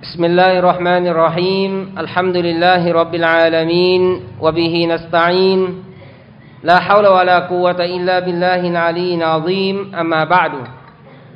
بسم الله الرحمن الرحيم الحمد لله رب العالمين وبه نستعين لا حول ولا قوة إلا بالله العلي العظيم أما بعد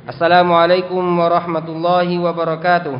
السلام عليكم ورحمة الله وبركاته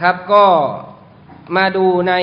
ครับก็มาดูใน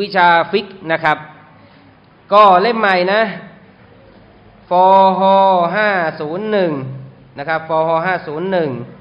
วิชาฟิกนะครับ ก็เล่มใหม่นะฟอฮ501 นะครับฟอฮ501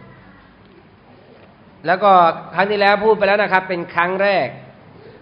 แล้วก็ครั้งที่แล้วพูดไปแล้วนะครับ เป็นครั้งแรก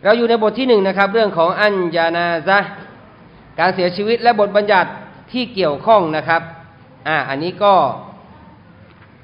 เราอยู่ในบทที่หนึ่งนะครับ เรื่องของอัญญานาซะการเสียชีวิตและบทบัญญัติที่เกี่ยวข้องนะครับ อ่า อันนี้ก็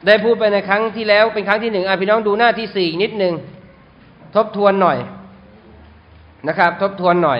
ได้พูดไปในครั้งที่แล้วเป็นครั้งที่หนึ่งอะพี่น้องดูหน้าที่สี่นิดนึงทบทวนหน่อยนะครับ ทบทวนหน่อย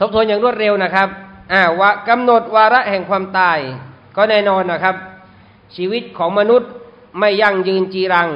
ทบทวนอย่างรวดเร็วนะครับอ่าวะกำหนดวาระแห่งความตาย ก็แน่นอนนะครับ ชีวิตของมนุษย์ไม่ยั่งยืนจีรัง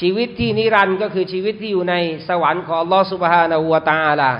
ชีวิตที่นิรันดร์ก็คือชีวิตที่อยู่ในสวรรค์ของลอสุบฮานาหัวตาลา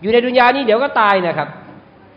อยู่ในดุนยานี้เดี๋ยวก็ตายนะครับ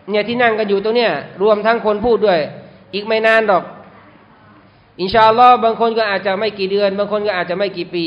เนี่ยที่นั่งกันอยู่ตรงเนี้ยรวมทั้งคนพูดด้วย อีกไม่นานหรอก อินชาอัลลอฮ์บางคนก็อาจจะไม่กี่เดือน บางคนก็อาจจะไม่กี่ปี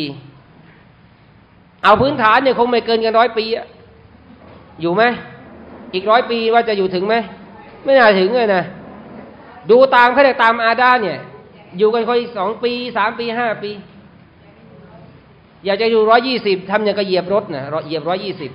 เอาพื้นฐานเนี่ยคงไม่เกินกันร้อยปีอะอยู่ไหมอีกร้อยปีว่าจะอยู่ถึงไหมไม่น่าถึงเลยนะดูตามเขาเรียกตามอาดาเนี่ย อยู่กันคนอีกสองปีสามปีห้าปี อยากจะอยู่ร้อยยี่สิบทำอย่างกระเหยียบรถนะเหยียบร้อยยี่สิบ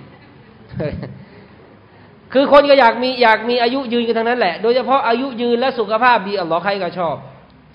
คือคนก็อยากมีอยากมีอายุยืนกันทั้งนั้นแหละ โดยเฉพาะอายุยืนและสุขภาพดีอัลลอฮ์ใครก็ชอบ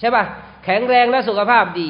ใช่ป่ะแข็งแรงและสุขภาพดี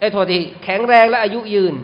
ไอ้โทษทีแข็งแรงและอายุยืน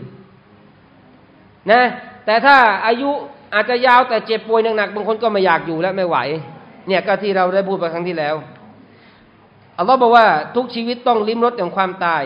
นะแต่ถ้าอายุอาจจะยาวแต่เจ็บป่วยหนักๆบางคนก็ไม่อยากอยู่แล้วไม่ไหว เนี่ยก็ที่เราได้พูดไปครั้งที่แล้วอัลลอฮ์บอกว่าทุกชีวิตต้องลิ้มรสของความตาย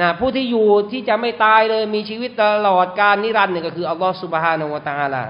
นะผู้ที่อยู่ที่จะไม่ตายเลยมีชีวิตตลอดการนิรันดร์เนี่ยก็คืออัลลอฮ์สุบฮานาวะตาลา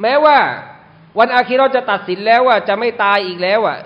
แม้ว่าวันอาคิเราจะตัดสินแล้วว่าจะไม่ตายอีกแล้วอะ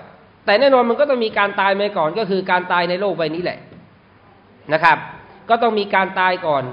แต่แน่นอนมันก็ต้องมีการตายมาก่อนก็คือการตายในโลกใบนี้แหละนะครับ ก็ต้องมีการตายก่อน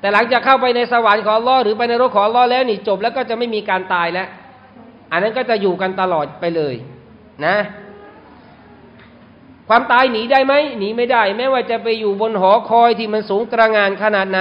แต่หลังจากเข้าไปในสวรรค์ของอัลลอฮ์หรือไปในโลกของอัลลอฮ์แล้วนี่จบแล้วก็จะไม่มีการตายแล้ว อันนั้นก็จะอยู่กันตลอดไปเลยนะ ความตายหนีได้ไหมหนีไม่ได้ แม้ว่าจะไปอยู่บนหอคอยที่มันสูงตระงานขนาดไหน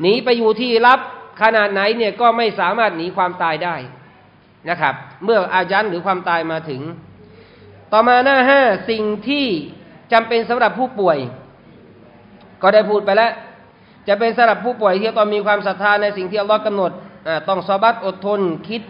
หนีไปอยู่ที่ลับขนาดไหนเนี่ยก็ไม่สามารถหนีความตายได้นะครับ เมื่ออายันหรือความตายมาถึง ต่อมาหน้าห้าสิ่งที่จำเป็นสำหรับผู้ป่วย ก็ได้พูดไปแล้ว จะเป็นสำหรับผู้ป่วยที่ต้องมีความศรัทธาในสิ่งที่อัลลอฮ์กำหนดต้องสบัดอดทนคิด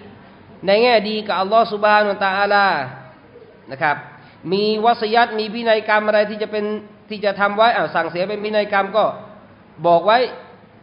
ในแง่ดีกับอัลลอฮ์สุบฮานุตาอาลานะครับ มีวัสยัตมีพินัยกรรมอะไรที่จะเป็นที่จะทำไว้อ่าสั่งเสียเป็นพินัยกรรมก็บอกไว้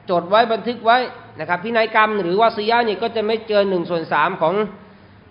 จดไว้บันทึกไว้นะครับ พินัยกรรมหรือวาสยานี่ก็จะไม่เกินหนึ่งส่วนสามของ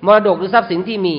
มรดกหรือทรัพย์สินที่มี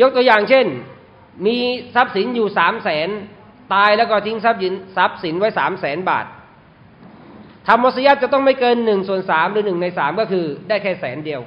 ยกตัวอย่างเช่น มีทรัพย์สินอยู่สามแสนตายแล้วก็ทิ้งทรัพย์สินทรัพย์สินไว้สามแสนบาททำวาสยาจะต้องไม่เกินหนึ่งส่วนสามหรือหนึ่งในสามก็คือได้แค่แสนเดียว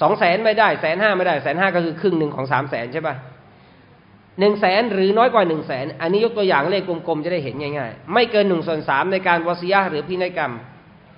สองแสนไม่ได้แสนห้าไม่ได้แสนห้าก็คือครึ่งหนึ่งของสามแสนใช่ปะ หนึ่งแสนหรือน้อยกว่าหนึ่งแสนอันนี้ยกตัวอย่างเลขกลมๆจะได้เห็นง่ายๆ ไม่เกินหนึ่งส่วนสามในการวาสยาหรือพินัยกรรม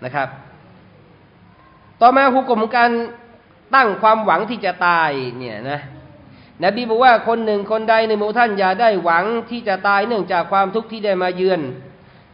นะครับ ต่อมาหุกกลมของการตั้งความหวังที่จะตายเนี่ยนะนบีบอกว่าคนหนึ่งคนใดในหมู่ท่านอย่าได้หวังที่จะตายเนื่องจากความทุกข์ที่ได้มาเยือน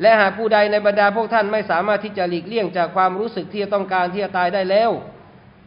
และหากผู้ใดในบรรดาพวกท่านไม่สามารถที่จะหลีกเลี่ยงจากความรู้สึกที่จะต้องการที่จะตายได้แล้ว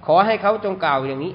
ขอให้เขาจงกล่าวอย่างนี้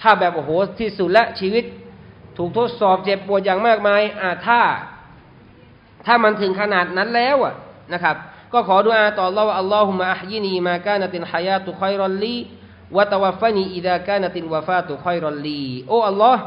ถ้าแบบโอ้โหที่สุดและชีวิต ถูกทดสอบเจ็บปวดอย่างมากมายอ่าถ้า ถ้ามันถึงขนาดนั้นแล้วอะนะครับ ก็ขอดุอาต่อเราอัลลอฮุมะอัฮยินีมากานตินฮายาตุคอยรอลลีวะตวฟานีอิดากานตินวะฟาตุคอยรอลลีโอ้อัลลอฮ์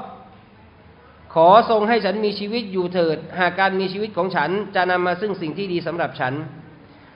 ขอทรงให้ฉันมีชีวิตอยู่เถิด หากการมีชีวิตของฉันจะนำมาซึ่งสิ่งที่ดีสำหรับฉัน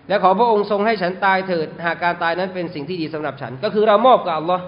และขอพระองค์ทรงให้ฉันตายเถิด หากการตายนั้นเป็นสิ่งที่ดีสำหรับฉัน ก็คือเรามอบกับอัลลอฮ์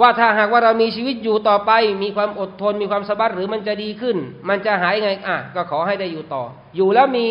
ว่าถ้าหากว่าเรามีชีวิตอยู่ต่อไป มีความอดทนมีความสบัดหรือมันจะดีขึ้น มันจะหายไงอะก็ขอให้ได้อยู่ต่อ อยู่แล้วมี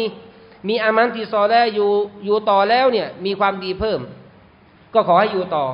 มีอามันติซอแล้วอยู่อยู่ต่อแล้วเนี่ยมีความดีเพิ่ม ก็ขอให้อยู่ต่อ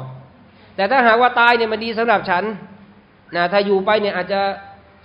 แต่ถ้าหากว่าตายเนี่ยมันดีสำหรับฉันนะถ้าอยู่ไปเนี่ยอาจจะ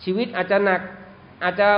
ชีวิตอาจจะหนัก อาจจะ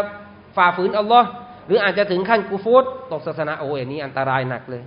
ฝ่าฝืนอัลลอฮ์หรืออาจจะถึงขั้นกูฟูดตกศาสนาโอ้ยนี้อันตรายหนักเลย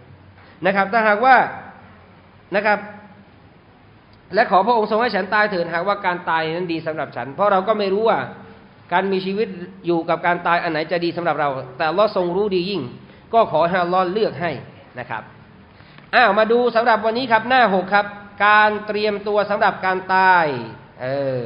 นะครับ ถ้าหากว่านะครับ และขอพระองค์ทรงให้ฉันตายเถิดหากว่าการตายนั้นดีสำหรับฉัน เพราะเราก็ไม่รู้ว่าการมีชีวิตอยู่กับการตายอันไหนจะดีสำหรับเรา แต่ลอทรงรู้ดียิ่ง ก็ขอให้ลอเลือกให้นะครับอ้าวมาดูสำหรับวันนี้ครับหน้าหกครับ การเตรียมตัวสำหรับการตายเออ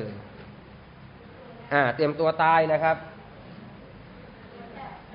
อ่าเตรียมตัวตายนะครับ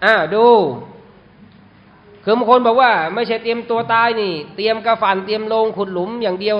อ้าวดูคือบางคนบอกว่า ไม่ใช่เตรียมตัวตายนี่ เตรียมกระฝันเตรียมลงขุดหลุมอย่างเดียว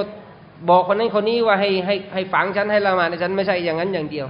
บอกคนนั้นคนนี้ว่าให้ให้ให้ฝังฉันให้ละหมาดฉันไม่ใช่อย่างนั้นอย่างเดียว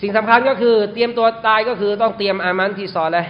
สิ่งสำคัญก็คือเตรียมตัวตายก็คือต้องเตรียมอามันที่สอนเลย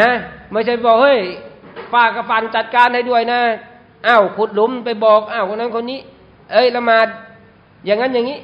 นะไม่ใช่บอกเฮ้ยป้ากระฟันจัดการให้ด้วยนะอ้าวขุดหลุมไปบอกอ้าวคนนั้นคนนี้ เอ้ยละหมาดอย่างนั้นอย่างนี้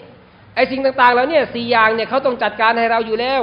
ไอ้สิ่งต่างๆแล้วเนี่ยสี่อย่างเนี่ยเขาต้องจัดการให้เราอยู่แล้ว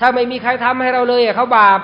ถ้าไม่มีใครทำให้เราเลยเขาบาป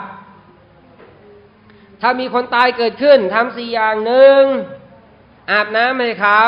ถ้ามีคนตายเกิดขึ้นทำสี่อย่างหนึ่ง อาบน้ำให้เขา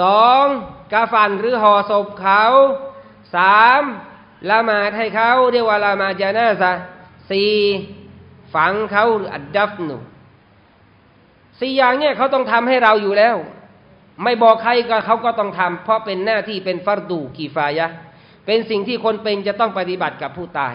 สองกาฟันหรือห่อศพเขาสามละหมาดให้เขาเรียกว่าละหมาดจานาซะสี่ฝังเขาหรืออัดดัฟนุสี่อย่างเนี่ยเขาต้องทำให้เราอยู่แล้ว ไม่บอกใครก็เขาก็ต้องทำเพราะเป็นหน้าที่เป็นฟัรดูกีฟายะ เป็นสิ่งที่คนเป็นจะต้องปฏิบัติกับผู้ตาย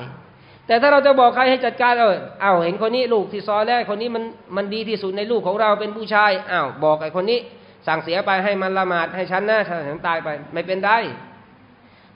แต่ถ้าเราจะบอกใครให้จัดการเออเอาเห็นคนนี้ลูกที่ซอแล้วคนนี้มันมันดีที่สุดในลูกของเราเป็นผู้ชายอ้าวบอกไอ้คนนี้ สั่งเสียไปให้มันละหมาดให้ฉันนะฉันตายไป ไม่เป็นได้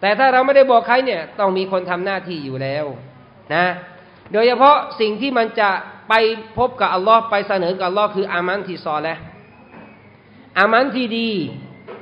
แต่ถ้าเราไม่ได้บอกใครเนี่ยต้องมีคนทำหน้าที่อยู่แล้วนะ โดยเฉพาะสิ่งที่มันจะไปพบกับอัลลอฮ์ไปเสนอกับอัลลอฮ์คืออามันที่ซอแล้วอามันที่ดี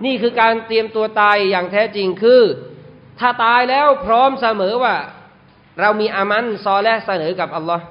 นี่คือการเตรียมตัวตายอย่างแท้จริงคือ ถ้าตายแล้วพร้อมเสมอว่า เรามีอามันซอและเสนอกับอัลลอฮ์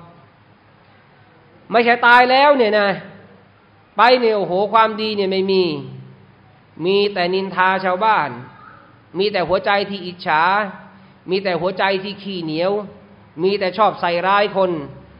ไม่ใช่ตายแล้วเนี่ยนะ ไปเนี่ยโอ้โหความดีเนี่ยไม่มี มีแต่นินทาชาวบ้าน มีแต่หัวใจที่อิจฉา มีแต่หัวใจที่ขี้เหนียว มีแต่ชอบใส่ร้ายคน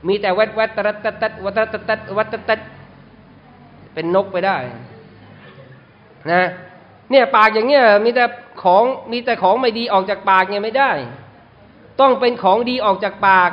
มีแต่แวัดวัดตรัตตัดวัตตัดวัตตัดเป็นนกไปได้ นะ เนี่ยปากอย่างเงี้ยมีแต่ของมีแต่ของไม่ดีออกจากปากเนี่ยไม่ได้ ต้องเป็นของดีออกจากปาก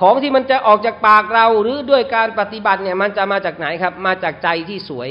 ของที่มันจะออกจากปากเราหรือด้วยการปฏิบัติเนี่ยมันจะมาจากไหนครับ มาจากใจที่สวย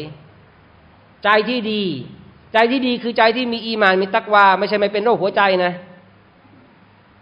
ใจที่ดี ใจที่ดีคือใจที่มีอีมานมีตักวาไม่ใช่ไม่เป็นโรคหัวใจนะ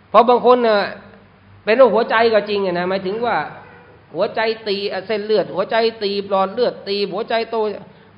เพราะบางคนเนี่ยเป็นโรคหัวใจก็จริงนะหมายถึงว่าหัวใจตีเส้นเลือด หัวใจตีปลอดเลือดตีหัวใจโต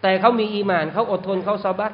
แต่เขามีอีมานเขาอดทนเขาสบัด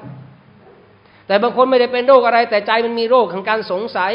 แต่บางคนไม่ได้เป็นโรคอะไร แต่ใจมันมีโรคของการสงสัย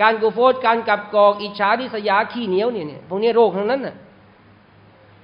การกูโฟดการกับกอกอิจฉาทิษยาขี้เหนียวเนี่ยพวกนี้โรคทั้งนั้นน่ะ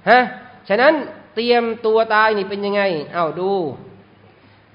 ฮะฉะนั้นเตรียมตัวตายนี่เป็นยังไงเอาดู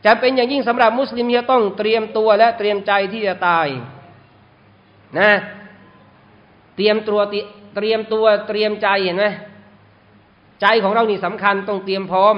จะเป็นอย่างยิ่งสำหรับมุสลิมจะต้องเตรียมตัวและเตรียมใจที่จะตาย นะ เตรียมตัวเตรียมตัวเตรียมใจเห็นไหมใจของเรานี่สำคัญต้องเตรียมพร้อม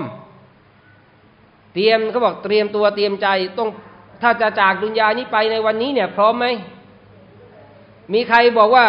เตรียมเขาบอกเตรียมตัวเตรียมใจต้องถ้าจะจากดุนยานี้ไปในวันนี้เนี่ย พร้อมไหม มีใครบอกว่า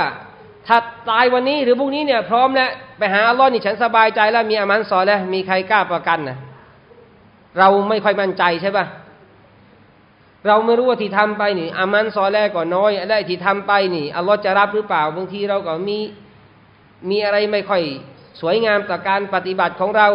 ถ้าตายวันนี้หรือพรุ่งนี้เนี่ยพร้อมแล้วไปหาอัลลอฮ์นี่ฉันสบายใจแล้วมีอามันสอแล้วมีใครกล้าประกันนะเราไม่ค่อยมั่นใจใช่ปะเราไม่รู้ว่าที่ทำไปนี่อามันซอแรกก่อนน้อยอะที่ทำไปนี่อัลลอฮ์จะรับหรือเปล่าบางทีเราก็มีมีอะไรไม่ค่อยสวยงามต่อการปฏิบัติของเรา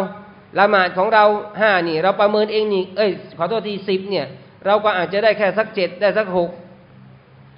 ละหมาดของเราห้านี่ เราประเมินเองนี่เอ้ยขอโทษทีสิบเนี่ย เราก็อาจจะได้แค่สักเจ็ดได้สักหก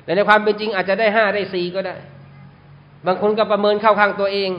แต่ในความเป็นจริงอาจจะได้ห้าได้สี่ก็ได้ บางคนก็ประเมินเข้าข้างตัวเอง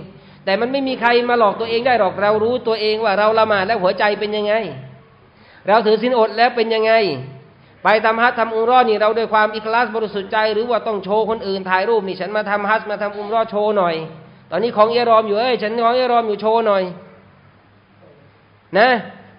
แต่มันไม่มีใครมาหลอกตัวเองได้หรอกเรารู้ตัวเองว่าเราละหมาดแล้วหัวใจเป็นยังไง เราถือสินอดแล้วเป็นยังไง ไปทำฮัททำอุมรอนี่เราด้วยความอิคลาสบริสุทธิ์ใจ หรือว่าต้องโชว์คนอื่นถ่ายรูปนี่ฉันมาทำฮัทมาทำอุมรอโชว์หน่อย ตอนนี้ของเอรอมอยู่เอ้ยฉันของเอรอมอยู่โชว์หน่อย นะ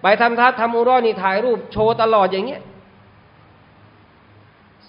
ไปทำทัศทำอุมรอนี่ถ่ายรูปโชว์ตลอดอย่างเงี้ย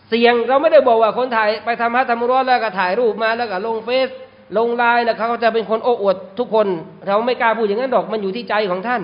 เสี่ยงเราไม่ได้บอกว่าคนถ่ายไปทำฮัททำร้อนแล้วก็ถ่ายรูปมาแล้วก็ลงเฟซลงไลน์แล้วเขาจะเป็นคนโอ้อวดทุกคน เราไม่กล้าพูดอย่างนั้นดอกมันอยู่ที่ใจของท่าน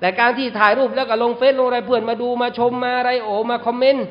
แต่การที่ถ่ายรูปแล้วก็ลงเฟซลงอะไรเพื่อนมาดูมาชมมาอะไรโอมาคอมเมนต์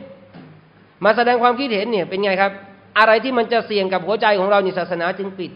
มาแสดงความคิดเห็นเนี่ยเป็นไงครับ อะไรที่มันจะเสี่ยงกับหัวใจของเราในศาสนาจึงปิด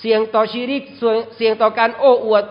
เสี่ยงต่อชีริกเสี่ยงต่อการโอ้อวด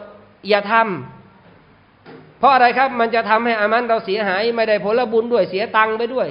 อย่าทำเพราะอะไรครับมันจะทำให้อามันเราเสียหายไม่ได้ผลบุญด้วยเสียตังค์ไปด้วย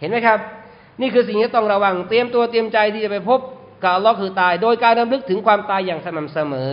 เห็นไหมครับ นี่คือสิ่งที่ต้องระวัง เตรียมตัวเตรียมใจที่จะไปพบกับอัลลอฮ์คือตาย โดยการรำลึกถึงความตายอย่างสม่ำเสมอ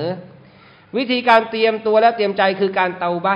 วิธีการเตรียมตัวและเตรียมใจคือการเตาบะ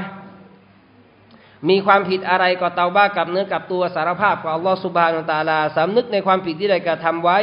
มีความผิดอะไรก็เตาบ้ากับเนื้อกับตัวสารภาพกับอัลลอฮฺสุบฮานุตาลาสำนึกในความผิดที่ได้กระทำไว้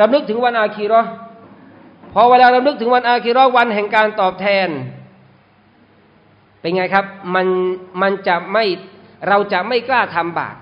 รำลึกถึงวันอาคีรอพอเวลารำลึกถึงวันอาคีรอวันแห่งการตอบแทน เป็นไงครับ มันมันจะไม่เราจะไม่กล้าทำบาป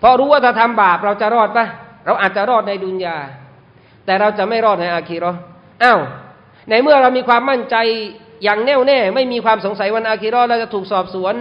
เพราะรู้ว่าถ้าทำบาปเราจะรอดปะเราอาจจะรอดในดุนยา แต่เราจะไม่รอดในอาคีรออ้าวในเมื่อเรามีความมั่นใจอย่างแน่วแน่ ไม่มีความสงสัยวันอาคีรอเราจะถูกสอบสวน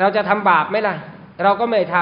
เราจะทำบาปไหมล่ะ เราก็ไม่ท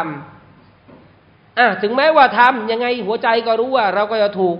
ำอะถึงแม้ว่าทำยังไงหัวใจก็รู้ว่า เราก็จะถูก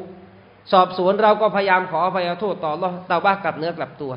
สอบสวนเราก็พยายามขออภัยโทษต่อรอเตาบ้ากลับเนื้อกลับตัว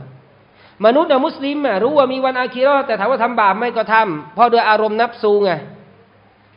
มนุษย์นะมุสลิมรู้ว่ามีวันอาคีรอแต่ถามว่าทำบาปไม่ก็ทำเพราะโดยอารมณ์นับซูไง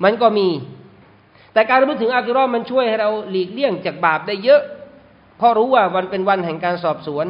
มันก็มี แต่การรู้ถึงอาคิรอมันช่วยให้เราหลีกเลี่ยงจากบาปได้เยอะ เพราะรู้ว่าวันเป็นวันแห่งการสอบสวน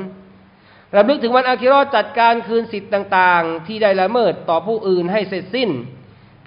รำลึกถึงวันอาคิรอจัดการคืนสิทธิ์ต่างๆ ที่ได้ละเมิดต่อผู้อื่นให้เสร็จสิ้น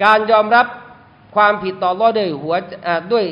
การยอมรับความผิดต่อรอด้วยหัวด้วย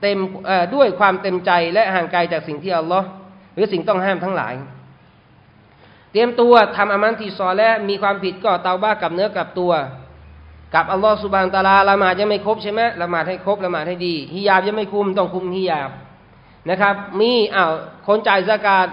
เต็มด้วยความเต็มใจและห่างไกลจากสิ่งที่อัลลอฮ์หรือสิ่งต้องห้ามทั้งหลาย เตรียมตัวทำอามันที่ซอและมีความผิดก็เตาบ้ากับเนื้อกับตัว กับอัลลอฮ์สุบานตาลาละหมาดยังไม่ครบใช่ไหมละหมาดให้ครบละหมาดให้ดีฮิยาบยังไม่คุมต้องคุมฮิยาบนะครับ มีอ้าวคนจ่ายสกาด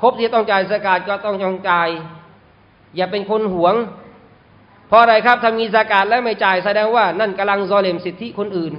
ครบที่ต้องจ่ายสกาดก็ต้องจองจ่าย อย่าเป็นคนหวง เพราะอะไรครับถ้ามีสกาดแล้วไม่จ่ายแสดงว่านั่นกำลังซอเลมสิทธิคนอื่น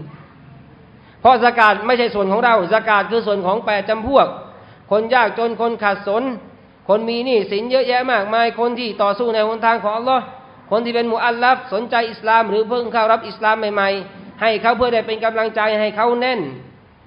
เพราะสกาดไม่ใช่ส่วนของเราสกาดคือส่วนของแปดจำพวก คนยากจนคนขาดสน คนมีหนี้สินเยอะแยะมากมายคนที่ต่อสู้ในหนทางของอัลลอฮ์ คนที่เป็นมุอัลลัฟสนใจอิสลาม หรือเพิ่งเข้ารับอิสลามใหม่ๆ ให้เขาเพื่อได้เป็นกำลังใจให้เขาแน่น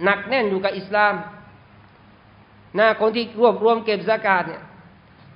หนักแน่นอยู่กับอิสลามนะคนที่รวบรวมเก็บสกาดเนี่ย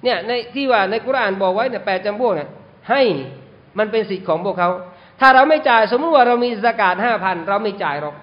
เนี่ยในที่ว่าในกุรานบอกไว้เนี่ยแปดจำพวกเนี่ยให้มันเป็นสิทธิ์ของพวกเขา ถ้าเราไม่จ่ายสมมติว่าเรามีสกาดห้าพันเราไม่จ่ายหรอก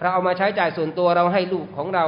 เราเอามาใช้จ่ายส่วนตัวเราให้ลูกของเรา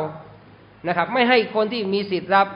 นะครับ ไม่ให้คนที่มีสิทธิ์รับ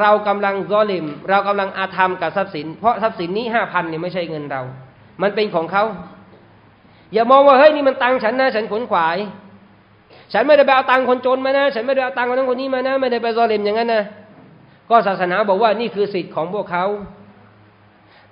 เรากำลังซอลิม เรากำลังอาธรรมกับทรัพย์สิน เพราะทรัพย์สินนี้ห้าพันเนี่ยไม่ใช่เงินเรา มันเป็นของเขาอย่ามองว่าเฮ้ยนี่มันตังฉันนะฉันขนขวาย ฉันไม่ได้ไปเอาตังคนจนมานะ ฉันไม่ได้เอาตังคนนั้นคนนี้มานะ ไม่ได้ไปซอลิมอย่างนั้นนะก็ศาสนาบอกว่านี่คือสิทธิ์ของพวกเขา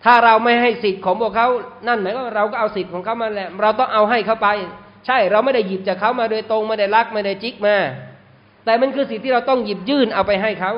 ถ้าเราไม่ให้สิทธิ์ของพวกเขา นั่นหมายว่าเราก็เอาสิทธิ์ของเขามาแหละ เราต้องเอาให้เขาไป ใช่ เราไม่ได้หยิบจากเขามาโดยตรง ไม่ได้ลัก ไม่ได้จิกมา แต่มันคือสิทธิ์ที่เราต้องหยิบยื่นเอาไปให้เขา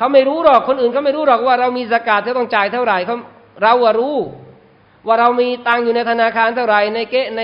เขาไม่รู้หรอกคนอื่นเขาไม่รู้หรอกว่าเรามีซะกาตที่ต้องจ่ายเท่าไหร่เขาเราอะรู้ ว่าเรามีตังอยู่ในธนาคารเท่าไหร่ในเกะใน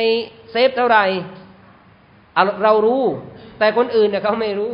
เซฟเท่าไหร่เรารู้ แต่คนอื่นเนี่ยเขาไม่รู้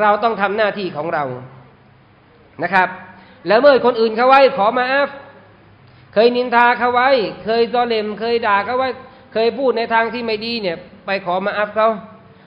เราต้องทำหน้าที่ของเรานะครับ แล้วเมื่อคนอื่นเขาไว้ขอมาอัฟเคยนินทาเขาไว้ เคยซอเลมเคยด่าเขาไว้ เคยพูดในทางที่ไม่ดีเนี่ย ไปขอมาอัฟเขา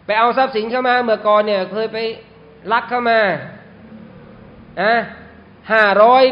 ไปเอาทรัพย์สินเข้ามาเมื่อก่อนเนี่ย เคยไปลักเข้ามา อะห้าร้อย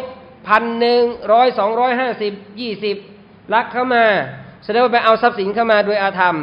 พันหนึ่งร้อยสองร้อยห้าสิบยี่สิบลักเข้ามาแสดงว่าไปเอาทรัพย์สินเข้ามาโดยอาธรรม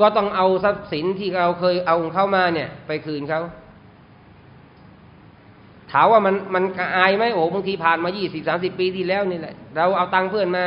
ก็ต้องเอาทรัพย์สินที่เราเคยเอาเข้ามาเนี่ย ไปคืนเขาถามว่ามันมันอายไหมโอ้บางทีผ่านมายี่สิบสามสิบปีที่แล้วนี่แหละ เราเอาตังค์เพื่อนมา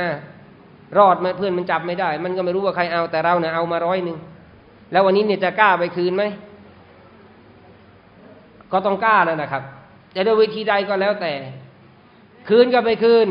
รอดไหมเพื่อนมันจับไม่ได้ มันก็ไม่รู้ว่าใครเอาแต่เราเนี่ยเอามาร้อยหนึ่งแล้ววันนี้เนี่ยจะกล้าไปคืนไหมก็ต้องกล้าแล้วนะครับ จะด้วยวิธีใดก็แล้วแต่ คืนก็ไปคืน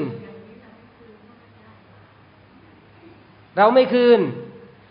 เราไม่คืน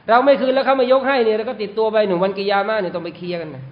เราไม่คืนแล้วเขามายกให้เนี่ยเราก็ติดตัวไปหนึ่งวันกิยามาเนี่ยต้องไปเคลียร์กันนะ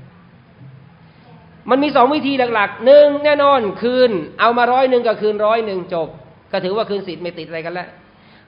มันมีสองวิธีหลักๆหนึ่งแน่นอนคืน เอามาร้อยหนึ่งก็คืนร้อยหนึ่งจบ ก็ถือว่าคืนสิทธิ์ไม่ติดอะไรกันแล้ว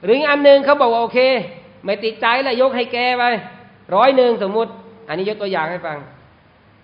หรืออันหนึ่งเขาบอกว่าโอเค ไม่ติดใจแล้วยกให้แกไปร้อยหนึ่งสมมุติ อันนี้ยกตัวอย่างให้ฟัง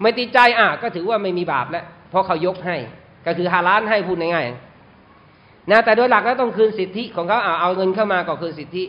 ไม่ติดใจอะก็ถือว่าไม่มีบาปแล้ว เพราะเขายกให้ ก็คือฮาล้านให้พูดง่ายๆนะแต่โดยหลักแล้วต้องคืนสิทธิของเขาเอาเอาเงินเข้ามาก็คืนสิทธิ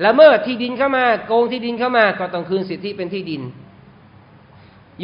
แล้วเมื่อที่ดินเข้ามาโกงที่ดินเข้ามาก็ต้องคืนสิทธิเป็นที่ดิน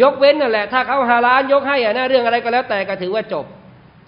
ยกเว้นนั่นแหละถ้าเขาฮาล้านยกให้อะนะเรื่องอะไรก็แล้วแต่ก็ถือว่าจบ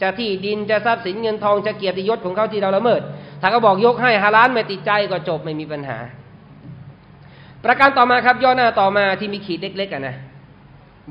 จะที่ดินจะทรัพย์สินเงินทองจะเกียรติยศของเขาที่เราละเมิด ถ้าเขาบอกยกให้ฮาล้านไม่ติดใจก็จบไม่มีปัญหา ประการต่อมาครับย่อหน้าต่อมาที่มีขีดเล็กๆอะนะ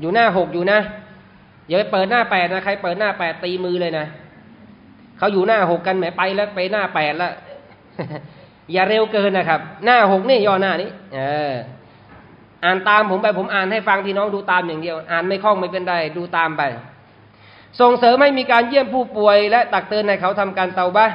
อยู่หน้าหกอยู่นะ อย่าไปเปิดหน้าแปดนะใครเปิดหน้าแปดตีมือเลยนะเขาอยู่หน้าหกกันแหมไปแล้วไปหน้าแปดแล้วอย่าเร็วเกินนะครับ หน้าหกนี่ย่อหน้านี้ เออ อ่านตามผมไปผมอ่านให้ฟังพี่น้องดูตามอย่างเดียว อ่านไม่คล่องไม่เป็นไรดูตามไป ส่งเสริมให้มีการเยี่ยมผู้ป่วย และตักเตือนให้เขาทำการเตาบ้า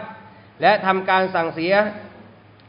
และทำการสั่งเสีย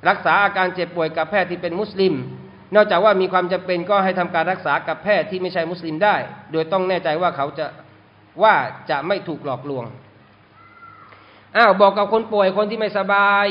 รักษาอาการเจ็บป่วยกับแพทย์ที่เป็นมุสลิม นอกจากว่ามีความจำเป็นก็ให้ทำการรักษากับแพทย์ที่ไม่ใช่มุสลิมได้ โดยต้องแน่ใจว่าเขาจะว่าจะไม่ถูกหลอกลวง อ้าวบอกกับคนป่วยคนที่ไม่สบาย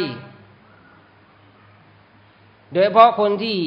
โดยเฉพาะคนที่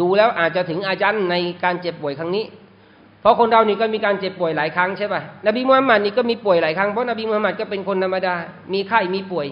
ดูแล้วอาจจะถึงอาจันในการเจ็บป่วยครั้งนี้ เพราะคนเรานี่ก็มีการเจ็บป่วยหลายครั้งใช่ป่ะ นบีมุฮัมมัดนี่ก็มีป่วยหลายครั้ง เพราะนบีมุฮัมมัดก็เป็นคนธรรมดา มีไข้ มีป่วย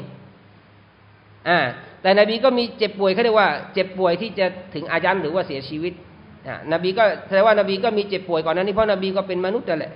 อ่า แต่นบีก็มีเจ็บป่วยเขาเรียกว่าเจ็บป่วยที่จะถึงอาจันหรือว่าเสียชีวิตนบีก็แสดงว่านบีก็มีเจ็บป่วยก่อนนั้นนี่เพราะนบีก็เป็นมนุษย์นั่นแหละ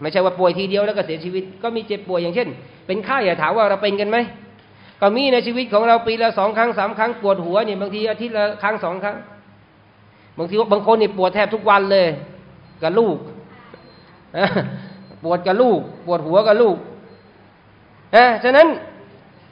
ไม่ใช่ว่าป่วยทีเดียวแล้วก็เสียชีวิต ก็มีเจ็บป่วยอย่างเช่น เป็นไข้อย่าถามว่าเราเป็นกันไหมก็มีในชีวิตของเราปีละสองครั้งสามครั้งปวดหัวเนี่ยบางทีอาทิตย์ละครั้งสองครั้ง บางทีบางคนเนี่ปวดแทบทุกวันเลยกับลูกปวดกับลูก ปวดหัวกับลูกนะฉะนั้น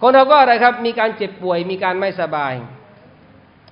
คนเราก็อะไรครับ มีการเจ็บป่วยมีการไม่สบาย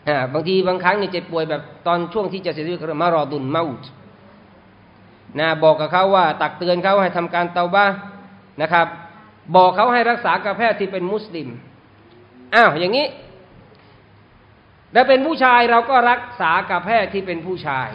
อ่าบางทีบางครั้งเนี่ยเจ็บป่วยแบบตอนช่วงที่จะเสียชีวิตมารอดุนมาอุดนะบอกกับเขาว่าตักเตือนเขาให้ทำการเตาบ้านะครับ บอกเขาให้รักษากับแพทย์ที่เป็นมุสลิมอ้าวอย่างนี้และเป็นผู้ชายเราก็รักษากับแพทย์ที่เป็นผู้ชาย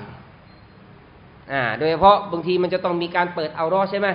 อ่าโดยเฉพาะบางทีมันจะต้องมีการเปิดเอารอใช่ไหม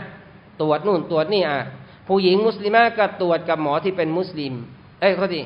ตรวจนู่นตรวจนี่อะ ผู้หญิงมุสลิมก็ตรวจกับหมอที่เป็นมุสลิม เอ้ยเขาดิ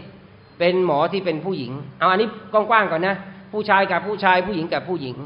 เป็นหมอที่เป็นผู้หญิง เอาอันนี้กว้างๆก่อนนะ ผู้ชายกับผู้ชายผู้หญิงกับผู้หญิง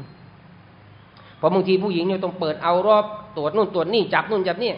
เพราะบางทีผู้หญิงเนี่ยต้องเปิดเอารอบตรวจนู่นตรวจนี่จับนู่นจับนี่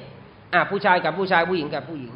อ่าผู้ชายกับผู้ชายผู้หญิงกับผู้หญิง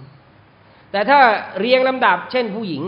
แต่ถ้าเรียงลำดับ เช่นผู้หญิง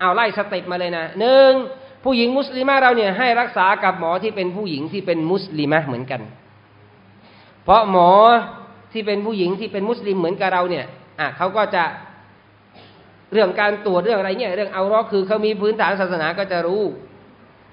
เอาไล่สเต็ปมาเลยนะหนึ่งผู้หญิงมุสลิมะเราเนี่ยให้รักษากับหมอที่เป็นผู้หญิงที่เป็นมุสลิมะเหมือนกัน เพราะหมอ ที่เป็นผู้หญิงที่เป็นมุสลิมเหมือนกับเราเนี่ยอะเขาก็จะเรื่องการตรวจเรื่องอะไรเนี่ยเรื่องเอารอคือเขามีพื้นฐานศาสนาก็จะรู้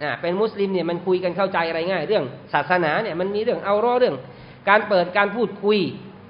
อะเป็นมุสลิมเนี่ยมันคุยกันเข้าใจอะไรง่าย เรื่องศาสนาเนี่ยมันมีเรื่องเอารอเรื่อง การเปิดการพูดคุย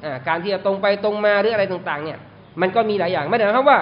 อ่าการที่จะตรงไปตรงมาหรืออะไรต่างๆ เนี่ย มันก็มีหลายอย่างไม่ได้หมายความว่า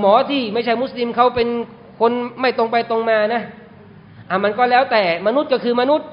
หมอที่ไม่ใช่มุสลิมเขาเป็นคนไม่ตรงไปตรงมานะอะมันก็แล้วแต่มนุษย์ก็คือมนุษย์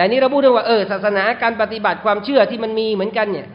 แต่นี่เราพูดถึงว่าเออศาสนาการปฏิบัติความเชื่อที่มันมีเหมือนกันเนี่ย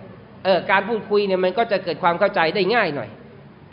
เออการพูดคุยเนี่ยมันก็จะเกิดความเข้าใจได้ง่ายหน่อย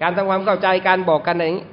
การทำความเข้าใจการบอกกันอะไรอย่างนี้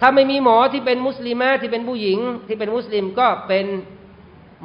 ถ้าไม่มีหมอที่เป็นมุสลิมที่เป็นผู้หญิงที่เป็นมุสลิมก็เป็น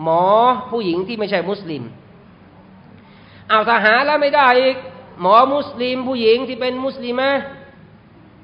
หมอผู้หญิงที่ไม่ใช่มุสลิมเอาทหารแล้วไม่ได้อีกหมอมุสลิม ผู้หญิงที่เป็นมุสลิม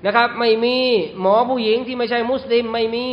นะครับ ไม่มีหมอผู้หญิงที่ไม่ใช่มุสลิมไม่มี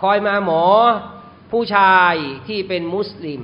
คอยมาหมอ ผู้ชายที่เป็นมุสลิม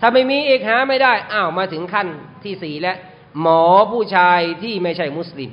ถ้าไม่มีเอกหาไม่ได้อ้าวมาถึงขั้นที่สี่แล้วหมอผู้ชายที่ไม่ใช่มุสลิม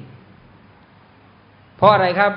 เพราะอะไรครับ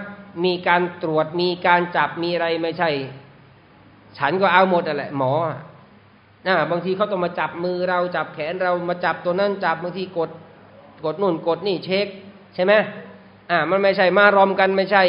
มีการตรวจมีการจับมีอะไรไม่ใช่ ฉันก็เอาหมดอะไรหมอนะบางทีเขาต้องมาจับมือเราจับแขนเรามาจับตัวนั้นจับบางทีกด กดนู่นกดนี่เช็ค ใช่ไหมอ่ามันไม่ใช่มารอมกันไม่ใช่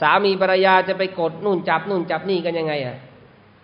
สามีภรรยาจะไปกดนู่นจับนู่นจับนี่กันยังไงอะ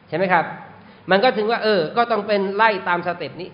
ใช่ไหมครับ มันก็ถึงว่า เออ ก็ต้องเป็นไล่ตามสเต็ปนี้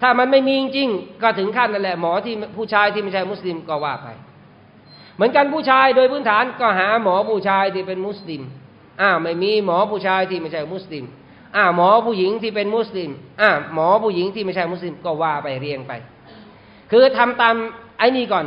ถ้ามันไม่มีจริงก็ถึงขั้นนั่นแหละหมอที่ผู้ชายที่ไม่ใช่มุสลิมก็ว่าไป เหมือนกันผู้ชายโดยพื้นฐานก็หาหมอผู้ชายที่เป็นมุสลิมอ่าไม่มีหมอผู้ชายที่ไม่ใช่มุสลิมอ่าหมอผู้หญิงที่เป็นมุสลิมอ่าหมอผู้หญิงที่ไม่ใช่มุสลิมก็ว่าไปเรียงไป คือทำตามไอ้นี่ก่อน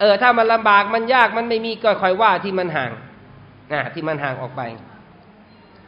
เออถ้ามันลำบากมันยากมันไม่มีก็คอยว่าที่มันห่างนะที่มันห่างออกไป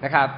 นะครับ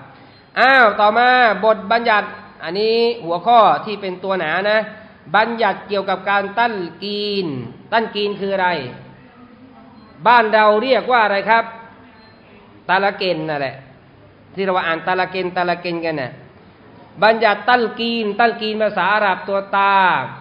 อ้าวต่อมาบทบัญญัติอันนี้หัวข้อที่เป็นตัวหนานะ บัญญัติเกี่ยวกับการตั้นกีน ตั้นกีนคืออะไร บ้านเราเรียกว่าอะไรครับตาละเกนนั่นแหละ ที่เราอ่านตาละเกนตาละเกนกันนะ่ะ บัญญัติตัลกีน ตัลกีนภาษาอาหรับตัวตา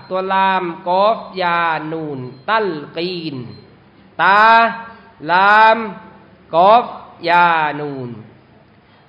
ตัวลามกอฟยานูน ตัลกีน ตา ลามกอฟยานูน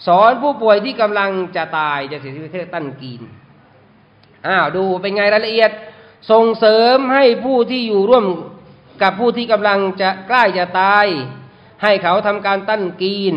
สอนผู้ป่วยที่กำลังจะตายจะเสียชีวิตเรียกตัลกีนอ้าวดูเป็นไงรายละเอียด ส่งเสริมให้ผู้ที่อยู่ร่วมกับผู้ที่กำลังจะใกล้จะตาย ให้เขาทำการตั้นกีน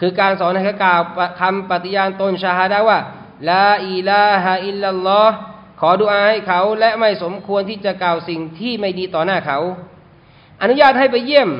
คือการสอนให้เขากล่าวคำปฏิญาณตนชาฮาดาว่า ลาอิลาฮะอิลลัลลอฮ์ขอดุอาให้เขาและไม่สมควรที่จะกล่าวสิ่งที่ไม่ดีต่อหน้าเขา อนุญาตให้ไปเยี่ยม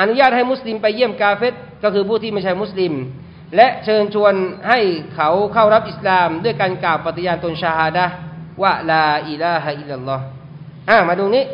อนุญาตให้มุสลิมไปเยี่ยมกาเฟตก็คือผู้ที่ไม่ใช่มุสลิม และเชิญชวนให้เขาเข้ารับอิสลาม ด้วยการกล่าวปฏิญาณตนชาฮาดะว่าลาอิลาฮะอิลลัลลอฮ์อ่ามาดูนี้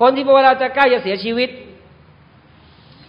คนที่เวลาจะใกล้จะเสียชีวิต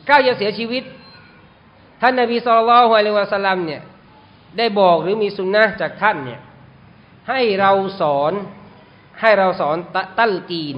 ใกล้จะเสียชีวิต ท่านนบีสุลต่านฮุอะลัยวะสัลลัมเนี่ย ได้บอกหรือมีสุนนะจากท่านเนี่ยให้เราสอนให้เราสอนตัลกีน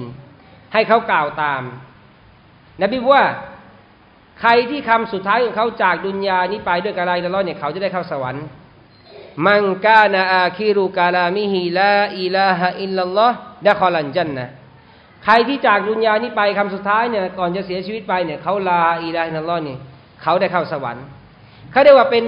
ให้เขากล่าวตาม นบีว่าใครที่คำสุดท้ายของเขาจากดุนยานี้ไปด้วยอะไรแล้วเนี่ยเขาจะได้เข้าสวรรค์من كان آخر كلامه لا إله إلا الله دخل الجنةใครที่จากดุนยานี้ไปคำสุดท้ายเนี่ยก่อนจะเสียชีวิตไปเนี่ยเขา لا إله إلا الله เนี่ยเขาได้เข้าสวรรค์เขาเรียกว่าเป็น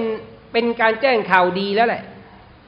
เป็นการแจ้งข่าวดีแล้วแหละ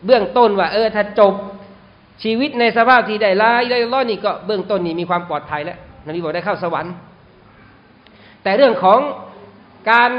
เบื้องต้นว่า เออ ถ้าจบชีวิตในสภาพที่ได้ لا إله إلا الله นี่ก็เบื้องต้นนี่มีความปลอดภัยแล้วนบีบอกได้เข้าสวรรค์ แต่เรื่องของการ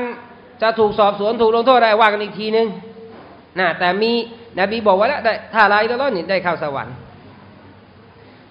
จะถูกสอบสวนถูกลงโทษอะไรว่ากันอีกทีนึงนะแต่มีนบีบอกว่าแล้วได้ถ้าลายแล้วนี่ได้เข้าสวรรค์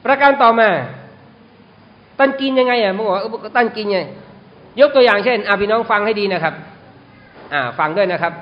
ประการต่อมาตันกินยังไงอะมึงบอกว่าตันกินยังยกตัวอย่างเช่นอาพี่น้องฟังให้ดีนะครับ อ่าฟังด้วยนะครับ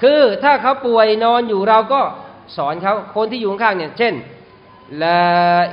คือถ้าเขาป่วยนอนอยู่เราก็สอนเขาคนที่อยู่ข้างเนี่ย เช่นลา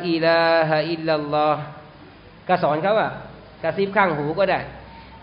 อิลาฮะอิลลัลลอฮ์ก็สอนเขาอะกระซิบข้างหูก็ได้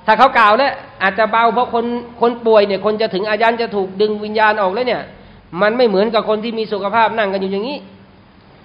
ถ้าเขากล่าวแล้วอาจจะเบาเพราะคนคนป่วยเนี่ย คนจะถึงอายันจะถูกดึงวิญญาณออกแล้วเนี่ย มันไม่เหมือนกับคนที่มีสุขภาพนั่งกันอยู่อย่างนี้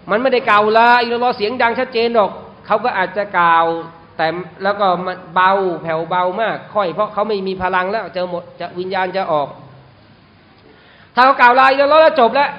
มันไม่ได้กล่าวละอิรอเสียงดังชัดเจนหรอกเขาก็อาจจะกล่าวแต่แล้วก็มันเบาแผ่วเบามาก ค่อยเพราะเขาไม่มีพลังแล้วจะหมดจะวิญญาณจะออก ถ้าเขากล่าวลาอิรอแล้วจบแล้ว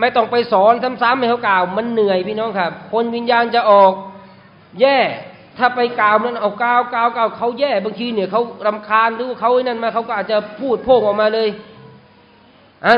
ไม่ต้องไปสอนซ้ำๆให้เขากล่าวมันเหนื่อยพี่น้องครับ คนวิญญาณจะออก แย่ ถ้าไปกล่าวนั้นเอากล่าวกล่าวกล่าวเขาแย่บางทีเนี่ยเขารำคาญหรือเขาไอ้นั่นมาเขาก็อาจจะพูดโพ่งออกมาเลย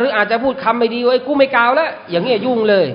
หรืออาจจะพูดคำไม่ดีไอ้กูไม่กล่าวแล้วอย่างเงี้ยยุ่งเลย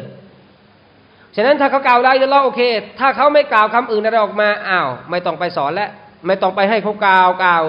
ฉะนั้นถ้าเขากล่าวได้ก็โอเค ถ้าเขาไม่กล่าวคำอื่นอะไรออกมาอ้าวไม่ต้องไปสอนแล้วไม่ต้องไปให้เขากล่าวกล่าว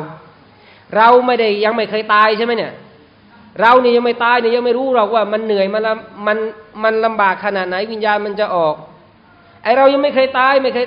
เราไม่ได้ยังไม่เคยตายใช่ไหมเนี่ย เราเนี่ยยังไม่ตายเนี่ยยังไม่รู้หรอกว่ามันเหนื่อยมันมันมันลำบากขนาดไหนวิญญาณมันจะออกไอเรายังไม่เคยตายไม่เคย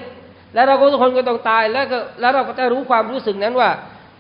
แล้วเราก็ทุกคนก็ต้องตายแล้วก็แล้วเราก็จะรู้ความรู้สึกนั้นว่า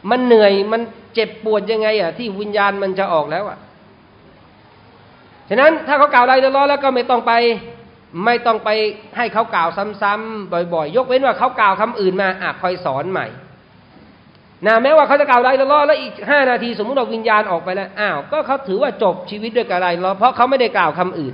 มันเหนื่อยมันเจ็บปวดยังไงอะที่วิญญาณมันจะออกแล้วอะฉะนั้นถ้าเขากล่าวอะไรตลอดแล้วก็ไม่ต้องไปไม่ต้องไปให้เขากล่าวซ้ำๆบ่อย ๆ ยกเว้นว่าเขากล่าวคำอื่นมาอะคอยสอนใหม่ นะแม้ว่าเขาจะกล่าวอะไรตลอแล้วอีกห้านาที สมมติเราวิญญาณออกไปแล้วอ้าวก็เขาถือว่าจบชีวิตด้วยอะไรรอเพราะเขาไม่ได้กล่าวคำอื่น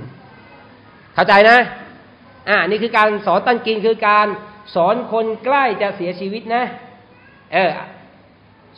เข้าใจนะ อ่านี่คือการสอนตันกินคือการสอนคนใกล้จะเสียชีวิตนะ เออ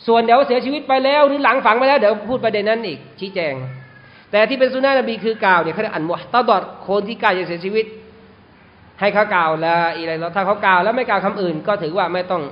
ส่วนเดี๋ยวเสียชีวิตไปแล้วหรือหลังฝังไปแล้วเดี๋ยวพูดประเด็นนั้นอีกชี้แจง แต่ที่เป็นสุนนะนบีคือกล่าวเนี่ยเขาเรียกอันมุฮตดอดคนที่ใกล้จะเสียชีวิต ให้เขากล่าวละอะไรแล้วถ้าเขากล่าวแล้วไม่กล่าวคำอื่น ก็ถือว่าไม่ต้อง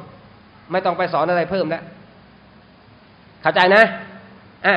ไม่ต้องไปสอนอะไรเพิ่มแล้วเข้าใจนะอะ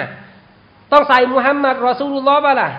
ต้องใส่มุฮัมมัดรอซูลุลลอฮ์บ้าล่ะ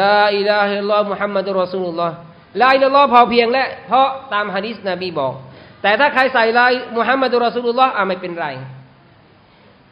ลาอิลาฮิลลอฮ์มุฮัมมัดรอซูลุลลอฮ์ลายละลอฮ์พอเพียงและเพราะตามฮะดิษนบีบอก แต่ถ้าใครใส่ลาย محمد رسول الله อะไม่เป็นไร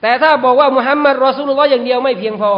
แต่ถ้าบอกว่า محمد رسول الله อย่างเดียวไม่เพียงพอ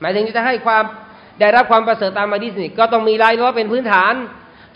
หมายถึงจะให้ความได้รับความประเสริฐตามฮะดิษนี่ก็ต้องมี لا إله إلا الله เป็นพื้นฐาน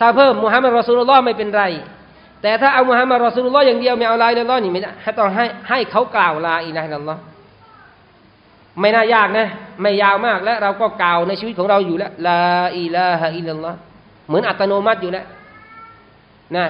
ถ้าเพิ่ม محمد رسول الله ไม่เป็นไร แต่ถ้าเอา محمد رسول الله อย่างเดียวไม่เอา لا إله إلا الله นี่ไม่ได้ต้องให้ให้เขากล่าวลาอินะฮ์นัลลอฮ์ไม่น่ายากนะ ไม่ยาวมากและเราก็กล่าวในชีวิตของเราอยู่แล้ว لا إله إلا الله เหมือนอัตโนมัติอยู่แล้วนะ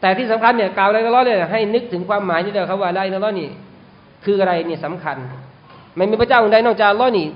แต่ที่สำคัญเนี่ยกล่าวอะไรก็ร้อเลยให้นึกถึงความหมายนี่เดียวครับว่าอะไรนะล้อนี่คืออะไรเนี่ยสำคัญ ไม่มีพระเจ้าองค์ใดนอกจากอัลลอฮ์นี่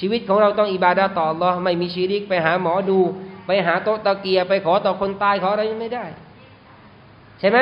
ชีวิตของเราต้องอิบาดาต่อรอไม่มีชีริกไปหาหมอดู ไปหาโต๊ะตะเกียไปขอต่อคนตายขออะไรไม่ได้ ช่ไหม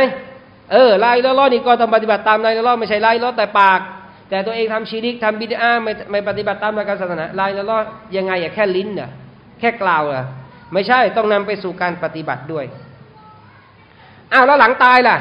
เออไล่ล้อล้อนี่ก็ต้องปฏิบัติตามไล่ล้อไม่ใช่ไล่ล้อแต่ปาก แต่ตัวเองทำชีริกทำบิดาไม่ไม่ปฏิบัติตามหลักการศาสนาไล่ล้อยังไงอย่าแค่ลิ้นเนี่ยแค่กล่าวอะไม่ใช่ต้องนำไปสู่การปฏิบัติด้วยอ้าวแล้วหลังตายล่ะ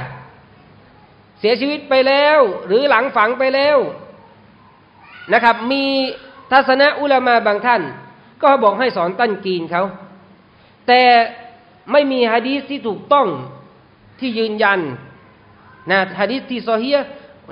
เสียชีวิตไปแล้ว หรือหลังฝังไปแล้วนะครับ มีทัศนะอุลามาบางท่าน ก็บอกให้สอนตั้นกีนเขาแต่ไม่มีฮะดีษที่ถูกต้อง ที่ยืนยันนะฮะดีษที่โซเฮีย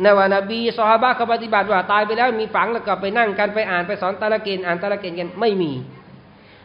ในวานาบีซอฮาบะเขาปฏิบัติว่าตายไปแล้วมีฝังแล้วก็ไปนั่งกันไปอ่านไปสอนตะละเกนอ่านตะละเกนกันไม่มี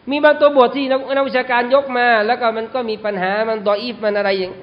มีบางตัวบทที่นักวิชาการยกมา แล้วก็มันก็มีปัญหามันดออีฟมันอะไรอย่าง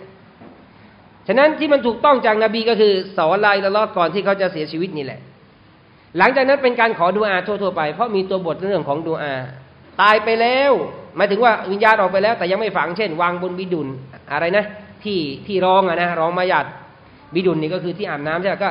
ฉะนั้นที่มันถูกต้องจากนบีก็คือสอนลายละลอก่อนที่เขาจะเสียชีวิตนี่แหละ หลังจากนั้นเป็นการขอดูอาทั่วๆไป เพราะมีตัวบทเรื่องของดูอา ตายไปแล้วหมายถึงว่าวิญญาณออกไปแล้ว แต่ยังไม่ฝังเช่น วางบนบิดุลอะไรนะ ที่ที่รองอะนะรองมาหยัดบิดุลนี่ก็คือที่อาบน้ำใช่ไหมก็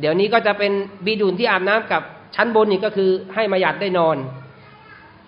เดี๋ยวนี้ก็จะเป็นบิดุลที่อาบน้ำกับชั้นบนนี่ก็คือให้มาหยัดได้นอน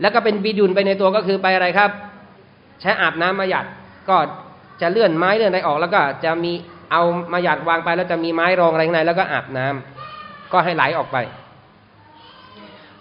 แล้วก็เป็นบิดุลไปในตัวก็คือไปอะไรครับ ใช้อาบน้ำมาหยัดก็จะเลื่อนไม้เลื่อนอะไรออก แล้วก็จะมีเอามาหยัดวางไป แล้วจะมีไม้รองอะไรข้างในแล้วก็อาบน้ำก็ให้ไหลออกไป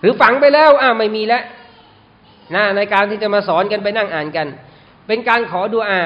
หรือฝังไปแล้วอ้าวไม่มีแล้วนะในการที่จะมาสอนกันไปนั่งอ่านกัน เป็นการขอดุอา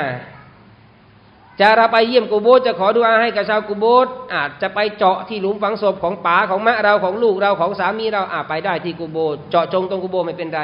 จะเราไปเยี่ยมกูโบสจะขอดุอาให้กับชาวกูโบสอาจจะไปเจาะที่หลุมฝังศพของป๋าของมะเราของลูกเราของสามีเราอาจไปได้ที่กูโบสเจาะจงตรงกูโบสไม่เป็นไร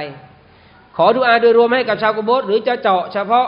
ขอดุอาโดยรวมให้กับชาวกูโบสหรือจะเจาะเฉพาะ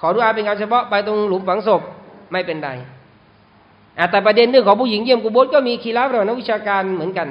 ขอดุอาเป็นการเฉพาะไปตรงหลุมฝังศพไม่เป็นไรแต่ประเด็นเรื่องของผู้หญิงเยี่ยมกูโบสก็มีคีราบระหว่านักวิชาการเหมือนกัน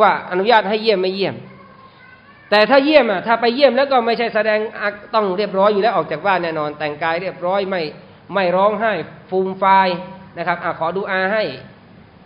ว่าอนุญาตให้เยี่ยมไม่เยี่ยม แต่ถ้าเยี่ยมอะถ้าไปเยี่ยมแล้วก็ไม่ใช่แสดงต้องเรียบร้อยอยู่แล้วออกจากบ้านแน่นอน แต่งกายเรียบร้อยไม่ ไม่ร้องไห้ฟูมฟายนะครับอขอดูอาให้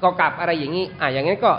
ก็กลับอะไรอย่างนี้อ่าอย่างนั้นก็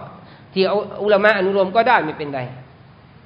ที่อุลามะอนุโลมก็ได้ไม่เป็นไร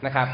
นะครับ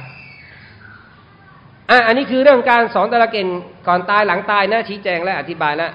อะอันนี้คือเรื่องการสอนตะละเกนก่อนตายหลังตายนะชี้แจงและอธิบายแล้ว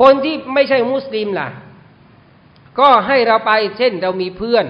คนที่ไม่ใช่มุสลิมล่ะ ก็ให้เราไปเช่นเรามีเพื่อน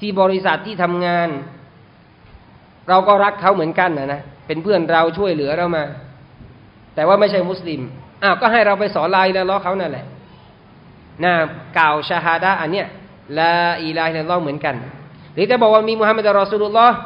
ที่บริษัทที่ทำงาน เราก็รักเขาเหมือนกันนะนะเป็นเพื่อนเราช่วยเหลือเรามา แต่ว่าไม่ใช่มุสลิม อ้าวก็ให้เราไปสอนลายแล้วล้อเขานั่นแหละนะกล่าวชาฮาดะอันเนี้ย لا إله إلا الله เหมือนกัน หรือจะบอกว่ามี محمد رسول الله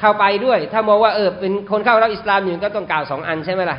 เข้าไปด้วย ถ้ามองว่าเออเป็นคนเข้ารับอิสลามอยู่ก็ต้องกล่าวสองอันใช่ไหมล่ะ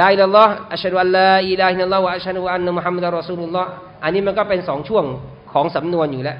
لا إله إلا الله أشهد أن لا إله إلا الله وأشهد أن محمدا رسول الله อันนี้มันก็เป็นสองช่วงของสำนวนอยู่แล้ว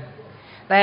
แต่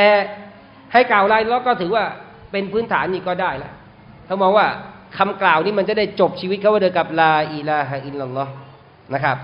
ให้กล่าว لا إله إلا الله ก็ถือว่าเป็นพื้นฐานนี่ก็ได้แล้วเขามองว่าคำกล่าวนี้มันจะได้จบชีวิตเขาว่าเดินกับ لا إله إلا الله นะครับ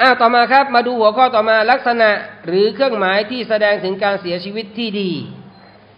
อ้าวต่อมาครับมาดูหัวข้อต่อมาลักษณะหรือเครื่องหมายที่แสดงถึงการเสียชีวิตที่ดี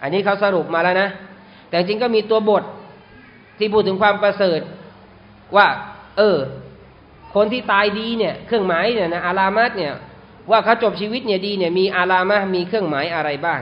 อันนี้เขาสรุปมาแล้วนะ แต่จริงก็มีตัวบทที่พูดถึงความประเสริฐ ว่า เออ คนที่ตายดีเนี่ย เครื่องหมายเนี่ยนะอารามัดเนี่ย ว่าเขาจบชีวิตเนี่ยดีเนี่ยมีอารามะมีเครื่องหมายอะไรบ้าง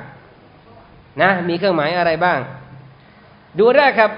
นะ มีเครื่องหมายอะไรบ้าง ดูแรกครับ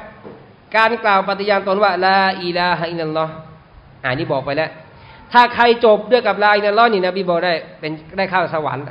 การกล่าวปฏิญาณตนว่าลาอิลาฮะอิลลัลลอฮ์ อ่านี่บอกไปแล้ว ถ้าใครจบด้วยกับลาอิลลัลอฮ์นี่นะบีบอกได้เป็นได้เข้าสวรรค์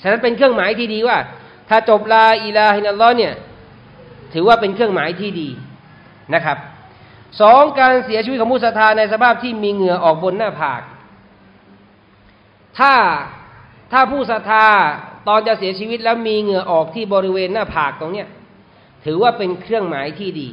ฉะนั้นเป็นเครื่องหมายที่ดีว่า ถ้าจบลาอิลาฮินัลลอฮ์เนี่ย ถือว่าเป็นเครื่องหมายที่ดีนะครับสองการเสียชีวิตของมุสธาในสภาพที่มีเหงื่อออกบนหน้าผาก ถ้าถ้าผู้ศรัทธาตอนจะเสียชีวิตแล้วมีเหงื่อออกที่บริเวณหน้าผากตรงเนี้ยถือว่าเป็นเครื่องหมายที่ดี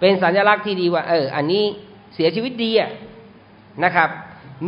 เป็นสัญลักษณ์ที่ดีว่า เออ อันนี้ เสียชีวิตดีอะนะครับ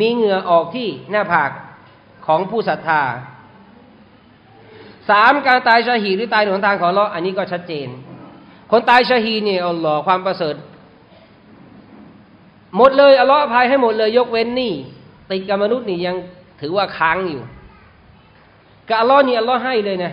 มีเหงื่อออกที่หน้าผากของผู้ศรัทธาสามการตายชาฮีหรือตายหนทางของเราอันนี้ก็ชัดเจน คนตายชาฮีเนี่ยอัลลอฮ์ความประเสริฐหมดเลยอัลลอฮ์อภัยให้หมดเลยยกเว้นนี่ติดกับมนุษย์นี่ยังถือว่าค้างอยู่กับอัลลอฮ์นี่อัลลอฮ์ให้เลยนะ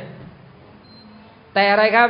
แต่อะไรครับ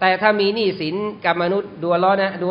แต่ถ้ามีหนี้สินกับมนุษย์ดูอัลลอฮ์นะดู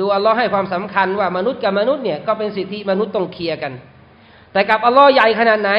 ดูอัลลอฮ์ให้ความสำคัญว่ามนุษย์กับมนุษย์เนี่ยก็เป็นสิทธิมนุษย์ต้องเคลียร์กัน แต่กับอัลลอฮ์ใหญ่ขนาดไหน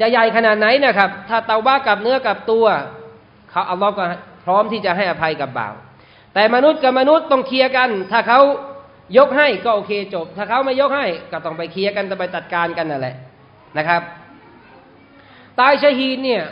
จะใหญ่ขนาดไหนนะครับ ถ้าเตาบ้ากับเนื้อกับตัวเขาอัลลอฮ์ก็พร้อมที่จะให้อภัยกับบ่าว แต่มนุษย์กับมนุษย์ต้องเคลียร์กัน ถ้าเขายกให้ก็โอเคจบ ถ้าเขาไม่ยกให้ก็ต้องไปเคลียร์กันจะไปจัดการกันนั่นแหละนะครับ ตายชะฮีเนี่ย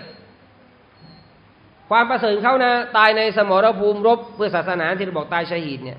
ความประเสริฐเขานะตายในสมรภูมิรบเพื่อศาสนาที่เราบอกตายชหีดเนี่ย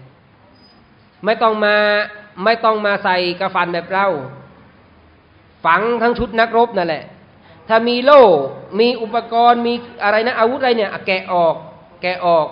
ไม่ต้องมาไม่ต้องมาใส่กระฟันแบบเราฝังทั้งชุดนักรบนั่นแหละ ถ้ามีโล่ มีอุปกรณ์ มีอะไรนะอาวุธอะไรเนี่ย แกะออก แกะออก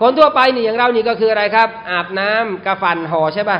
คนทั่วไปนี่อย่างเรานี่ก็คืออะไรครับ อาบน้ำกระฟันห่อใช่ป่ะ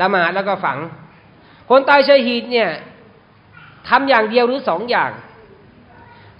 ละหมาดแล้วก็ฝัง คนตายชหีดเนี่ยทำอย่างเดียวหรือสองอย่าง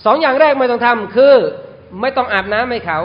สองอย่างแรกไม่ต้องทำคือไม่ต้องอาบน้ำให้เขา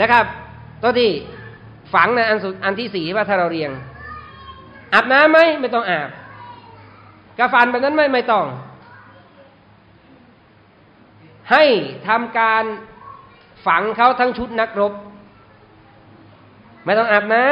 นะครับตัวที่ฝังในอันสุดอันที่สี่ว่าถ้าเราเรียง อาบน้ำไหมไม่ต้องอาบกระฟันแบบนั้นไม่ไม่ต้อง ให้ทำการฝังเขาทั้งชุดนักรบ ไม่ต้องอาบน้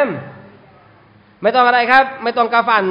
ำไม่ต้องอะไรครับ ไม่ต้องกระฟัน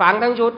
ฝังทั้งชุด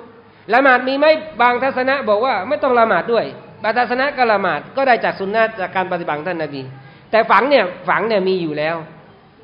ละหมาดมีไหมบางทัศนะบอกว่าไม่ต้องละหมาดด้วยบาทัศนะกละหมาดก็ได้จากสุนนะจากการปฏิบัติท่านนบี แต่ฝังเนี่ยฝังเนี่ยมีอยู่แล้ว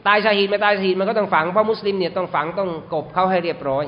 ตายชาฮีดไม่ตายชาฮีดมันก็ต้องฝังเพราะมุสลิมเนี่ยต้องฝังต้องกบเขาให้เรียบร้อย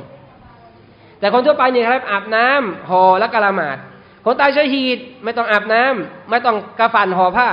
แต่คนทั่วไปเนี่ยครับอาบน้ำห่อและกละหมาด คนตายชาฮีดไม่ต้องอาบน้ำไม่ต้องกระฝันห่อผ้า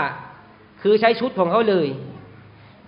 คือใช้ชุดของเขาเลย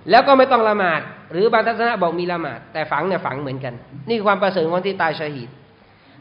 แล้วก็ไม่ต้องละหมาด หรือบางทัศนะบอกมีละหมาด แต่ฝังเนี่ยฝังเหมือนกัน นี่ความประเสริฐของที่ตายชาฮีด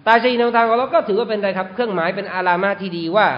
ตายชาฮีดในทางของเราก็ถือว่าเป็นอะไรครับ เครื่องหมายเป็นอารามาที่ดีว่า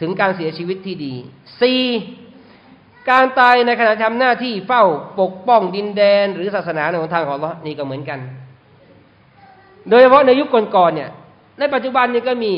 ถึงการเสียชีวิตที่ดีสี่การตายในขณะทำหน้าที่เฝ้าปกป้องดินแดน หรือศาสนาในทางของเรานี่ก็เหมือนกัน โดยเฉพาะในยุคก่อนๆเนี่ย ในปัจจุบันนี้ก็มี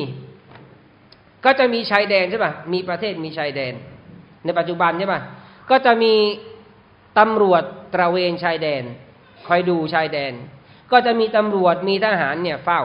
ก็จะมีชายแดนใช่ป่ะมีประเทศมีชายแดน ในปัจจุบันใช่ป่ะก็จะมีตำรวจตระเวนชายแดน คอยดูชายแดน ก็จะมีตำรวจมีทหารเนี่ยเฝ้า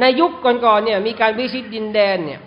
ในยุคก่อนๆเนี่ยมีการวิชิตดินแดนเนี่ย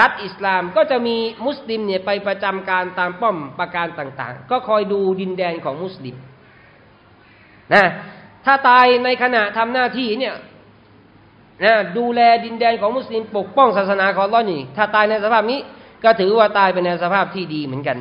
รัฐอิสลามก็จะมีมุสลิมเนี่ยไปประจำการตามป้อมประการต่างๆ ก็คอยดูดินแดนของมุสลิมนะถ้าตายในขณะทำหน้าที่เนี่ยนะดูแลดินแดนของมุสลิมปกป้องศาสนาของลอนี่ ถ้าตายในสภาพนี้ก็ถือว่าตายเป็นในสภาพที่ดีเหมือนกัน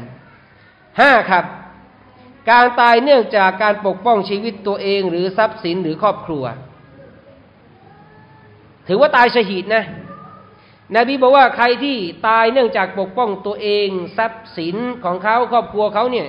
ห้าครับ การตายเนื่องจากการปกป้องชีวิตตัวเองหรือทรัพย์สินหรือครอบครัว ถือว่าตายชหีดนะนบีบอกว่าใครที่ตายเนื่องจากปกป้องตัวเองทรัพย์สินของเขาครอบครัวเขาเนี่ย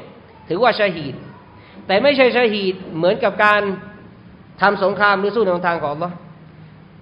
ถือว่าชหีดแต่ไม่ใช่ชหีดเหมือนกับการทำสงครามหรือสู้ในทางของอัลลอฮ์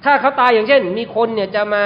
ถ้าเขาตายอย่างเช่น มีคนเนี่ยจะมา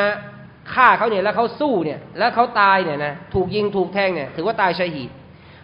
ฆ่าเขาเนี่ยแล้วเขาสู้เนี่ย แล้วเขาตายเนี่ยนะถูกยิงถูกแทงเนี่ยถือว่าตายชหีด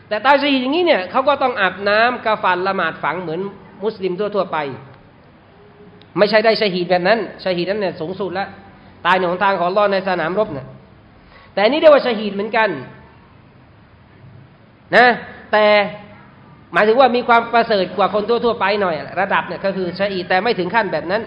แต่ตายชหีดอย่างนี้เนี่ยเขาก็ต้องอาบน้ำกาฟันละหมาดฝังเหมือนมุสลิมทั่วๆไป ไม่ใช่ได้ชหีดแบบนั้นชหีดนั้นเนี่ยสูงสุดล้วตายในหนทางของรอในสนามรบเนี่ยแต่นี่เรียกว่าชหีดเหมือนกันนะแต่หมายถึงว่ามีความประเสริฐกว่าคนทั่วๆไปหน่อย ระดับเนี่ยก็คือชหีดแต่ไม่ถึงขั้นแบบนั้น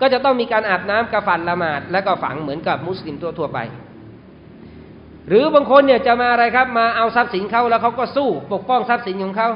ก็จะต้องมีการอาบน้ำกระฝันละหมาด แล้วก็ฝังเหมือนกับมุสลิมทั่วๆไป หรือบางคนเนี่ยจะมาอะไรครับ มาเอาทรัพย์สินเขาแล้วเขาก็สู้ปกป้องทรัพย์สินของเขา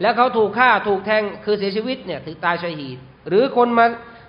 แล้วเขาถูกฆ่าถูกแทงคือเสียชีวิตเนี่ยถือตายชหีด หรือคนมา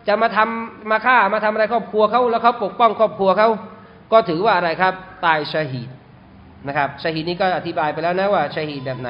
จะมาทำมาฆ่ามาทำอะไรครอบครัวเขาแล้วเขาปกป้องครอบครัวเขาก็ถือว่าอะไรครับ ตายชาฮีดนะครับชาฮีดนี้ก็อธิบายไปแล้วนะว่าชาฮีดแบบไหน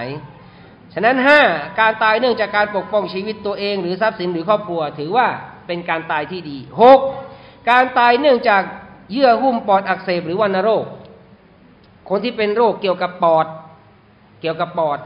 ฉะนั้นห้าการตายเนื่องจากการปกป้องชีวิตตัวเอง หรือทรัพย์สินหรือครอบครัว ถือว่าเป็นการตายที่ดีหกการตายเนื่องจากเยื่อหุ้มปอดอักเสบหรือวัณโรค คนที่เป็นโรคเกี่ยวกับปอด เกี่ยวกับปอด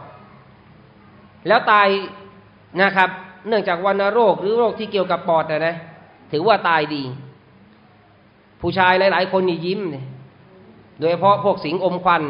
แล้วตายนะครับ เนื่องจากวัณโรคหรือโรคที่เกี่ยวกับปอดนะนะถือว่าตายดี ผู้ชายหลาย ๆ คนนี่ยิ้มเนี่ยโดยเฉพาะพวกสิงอมควัน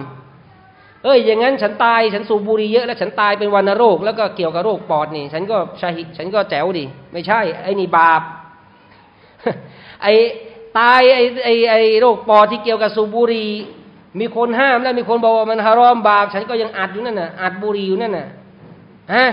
เอ้ย อย่างนั้นฉันตายฉันสูบบุหรี่เยอะแล้วฉันตายเป็นวัณโรค แล้วก็เกี่ยวกับโรคปอดนี่ ฉันก็ชาหิฉันก็แจ๋วดี ไม่ใช่ ไอ้นี่บาปไอ้ตายไอ้ไอ้ไอ้โรคปอดที่เกี่ยวกับสูบบุหรี่มีคนห้ามแล้วมีคนบอกว่ามันฮารอมบาป ฉันก็ยังอัดอยู่นั่นน่ะอัดบุหรี่อยู่นั่นน่ะฮะ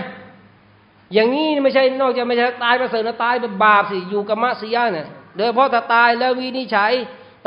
อย่างนี้ไม่ใช่นอกจากไม่ใช่ตายประเสริฐนะตายเป็นบาปสิอยู่กับมะซียะเนี่ยโดยเพราะถ้าตายแล้ววินิจฉัย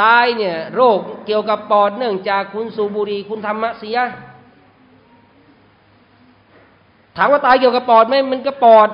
ตายเนี่ยโรคเกี่ยวกับปอดเนื่องจากคุณสูบุรี คุณทำมะซียะถามว่าตายเกี่ยวกับปอดไหมมันก็ปอด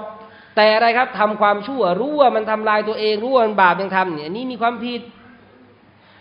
แต่อะไรครับทำความชั่วรู้ว่ามันทำลายตัวเองรู้ว่ามันบาปยังทำเนี่ยนี่มีความผิด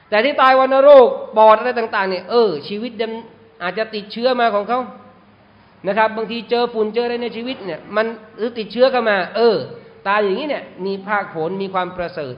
แต่ที่ตายวันโรคปอดอะไรต่าง ๆ เนี่ยเออชีวิตอาจจะติดเชื้อมาของเขา นะครับ บางทีเจอฝุ่นเจออะไรในชีวิตเนี่ยมันหรือติดเชื้อเข้ามา เออ ตายอย่างนี้เนี่ย มีภาคผลมีความประเสริฐ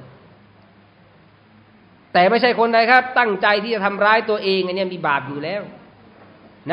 แต่ไม่ใช่คนใดครับ ตั้งใจที่จะทำร้ายตัวเองอันนี้มีบาปอยู่แล้ว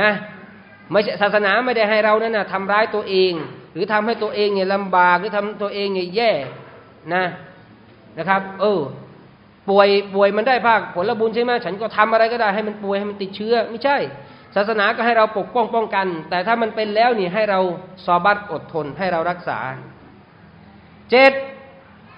นะไม่ใช่ศาสนาไม่ได้ให้เรานั่นนะทำร้ายตัวเอง หรือทำให้ตัวเองเนี่ยลำบากหรือทำตัวเองเนี่ยแย่นะนะครับ เออ ป่วยป่วยมันได้ภาคผลบุญใช่ไหมฉันก็ทำอะไรก็ได้ให้มันป่วยให้มันติดเชื้อ ไม่ใช่ ศาสนาก็ให้เราปกป้องป้องกัน แต่ถ้ามันเป็นแล้วนี่ให้เราสอบัตอดทนให้เรารักษาเจ็ด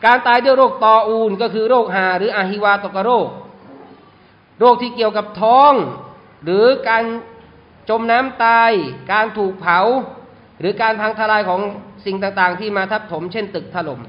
การตายด้วยโรคตออูนก็คือโรคหาหรืออาฮิวาตกโรค โรคที่เกี่ยวกับท้อง หรือการจมน้ำตาย การถูกเผา หรือการพังทลายของสิ่งต่างๆ ที่มาทับถม เช่นตึกถล่ม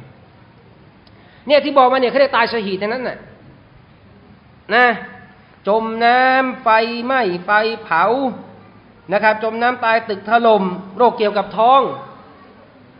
เนี่ยที่บอกมาเนี่ยเขาเรียกตายชหีดทั้งนั้นน่ะนะ จมน้ำไฟไหม้ไฟเผานะครับ จมน้ำตายตึกถลม่มโรคเกี่ยวกับท้อง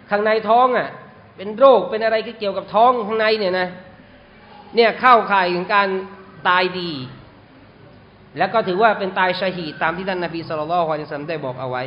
ข้างในท้องอะ เป็นโรคเป็นอะไรที่เกี่ยวกับท้องข้างในเนี่ยนะเนี่ยเข้าข่ายของการตายดี แล้วก็ถือว่าเป็นตายชาฮีตามที่ท่านนบีสุลต่านละฮ์อัลซัมได้บอกเอาไว้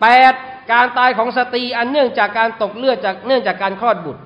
แปดการตายของสตรีอันเนื่องจากการตกเลือดจากเนื่องจากการคลอดบุตร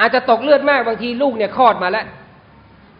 อาจจะตกเลือดมากบางทีลูกเนี่ยคลอดมาแล้ว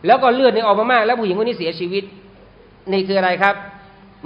แล้วก็เลือดเนี่ยออกมามาก แล้วผู้หญิงคนนี้เสียชีวิต นี่คืออะไรครับ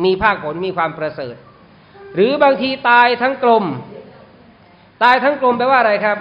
มีภาคผลมีความประเสริฐ หรือบางทีตายทั้งกลม ตายทั้งกลมแปลว่าอะไรครับ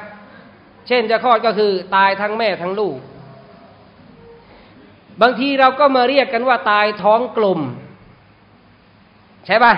เช่นจะคลอดก็คือตายทั้งแม่ทั้งลูก บางทีเราก็มาเรียกกันว่าตายท้องกลม ใช่ปะ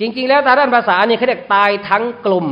จริง ๆ แล้วทางด้านภาษาเนี่ยเขาเรียกตายทั้งกลม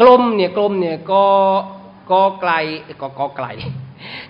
กลมเนี่ยกลมเนี่ยกอ กอไกลกอกอไกล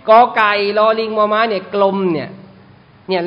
กอไก่ลอลิงมอม้าเนี่ยกลมเนี่ย เนี่ย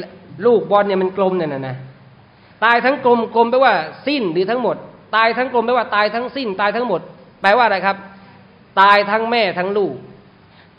ลูกบอลเนี่ยมันกลมเนี่ยนะนะตายทั้งกลมกลมแปลว่าสิ้นหรือทั้งหมด ตายทั้งกลมแปลว่าตายทั้งสิ้น ตายทั้งหมด แปลว่าอะไรครับ ตายทั้งแม่ทั้งลูก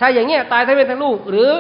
ถ้าอย่างเงี้ยตายทั้งแม่ทั้งลูก หรือ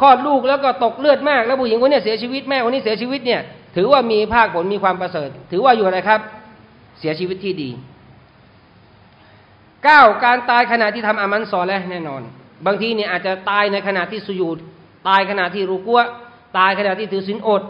คลอดลูกแล้วก็ตกเลือดมาก แล้วผู้หญิงคนนี้เสียชีวิตแม่คนนี้เสียชีวิตเนี่ย ถือว่ามีภาคผลมีความประเสริฐ ถือว่าอยู่อะไรครับ เสียชีวิตที่ดี เก้าการตายขณะที่ทำอามันซอแล้วแน่นอน บางทีเนี่ยอาจจะตายในขณะที่สุยูดตายขณะที่รูกัวตายขณะที่ถือศีลอด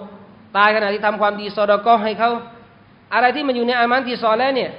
ตายขณะที่ทำความดีซอดก็ให้เขาอะไรที่มันอยู่ในอามันที่ซอแล้วเนี่ย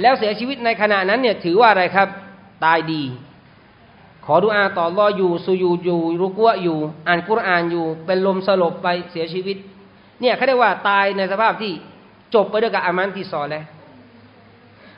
แล้วเสียชีวิตในขณะนั้นเนี่ยถือว่าอะไรครับ ตายดี ขอดุอาต่ออัลลอฮ์อยู่สุญูดอยู่รุกัวะอยู่ อ่านกุรอานอยู่ เป็นลมสลบไปเสียชีวิต เนี่ยเขาเรียกว่าตายในสภาพที่จบไปด้วยกับอามัลที่ซอและห์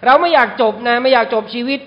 เราไม่อยากจบนะ ไม่อยากจบชีวิต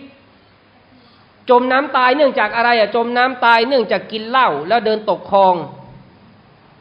จมน้ำตายเนื่องจากอะไรอะจมน้ำตายเนื่องจากกินเหล้าแล้วเดินตกคลอง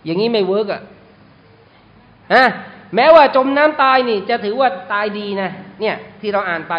อย่างนี้ไม่ work อะฮะแม้ว่าจมน้ำตายนี่ จะถือว่าตายดีนะ เนี่ยที่เราอ่านไป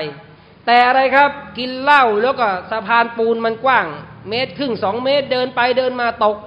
แต่อะไรครับ กินเหล้าแล้วก็สะพานปูนมันกว้าง เมตรครึ่งสองเมตรเดินไปเดินมาตก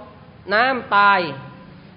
น้ำตาย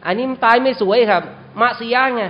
อันนี้มันตายไม่สวยครับมะซียงไง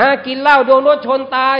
ฮะกินเหล้าโดนรถชนตาย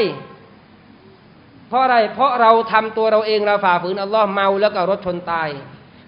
เพราะอะไรเพราะเราทำตัวเราเองเราฝ่าฝืนอัลลอฮ์เมาแล้วก็รถชนตาย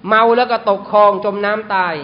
เมาแล้วก็ตกคลองจมน้ำตาย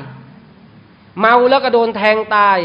เมาแล้วก็โดนแทงตาย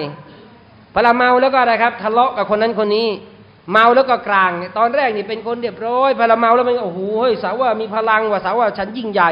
พอเราเมาแล้วก็อะไรครับ ทะเลาะกับคนนั้นคนนี้ เมาแล้วก็กลาง ตอนแรกนี่เป็นคนเรียบร้อยพอเราเมาแล้วมันโอ้โหเฮ้ยสาวว่ามีพลังว่าสาวว่าฉันยิ่งใหญ่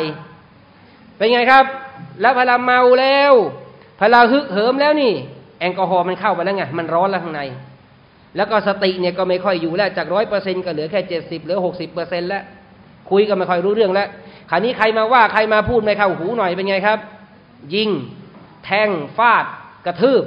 เป็นไงครับ แล้วพอเราเมาแล้วพอเราฮึกเหิมแล้วนี่ แอลกอฮอล์มันเข้าไปแล้วไงมันร้อนแล้วข้างใน แล้วก็สติเนี่ยก็ไม่ค่อยอยู่แล้วจากร้อยเปอร์เซ็นก็เหลือแค่เจ็ดสิบเหลือหกสิบเปอร์เซ็นแล้วคุยก็ไม่ค่อยรู้เรื่องแล้วคราวนี้ใครมาว่าใครมาพูดไม่เข้าหูหน่อยเป็นไงครับ ยิง แทงฟาด กระทืบ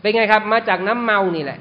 เป็นไงครับ มาจากน้ำเมานี่แหละ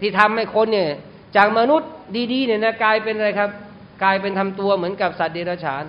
ที่ทำให้คนเนี่ย จากมนุษย์ดีๆเนี่ยนะกลายเป็นอะไรครับ กลายเป็นทำตัวเหมือนกับสัตว์เดรัจฉาน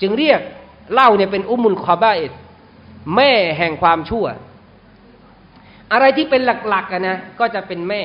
จึงเรียกเหล่าเนี่ยเป็นอุมุลคอบาเอ็ดแม่แห่งความชั่ว อะไรที่เป็นหลักๆกันนะก็จะเป็นแม่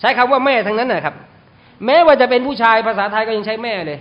ใช้คำว่าแม่ทั้งนั้นนะครับ แม้ว่าจะเป็นผู้ชายภาษาไทยก็ยังใช้แม่เลย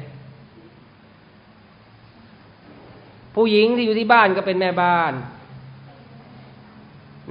ผู้หญิงที่อยู่ที่บ้านก็เป็นแม่บ้าน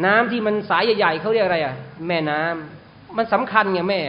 น้ำที่มันสายใหญ่ๆเขาเรียกอะไรอะ แม่น้ำมันสำคัญไงแม่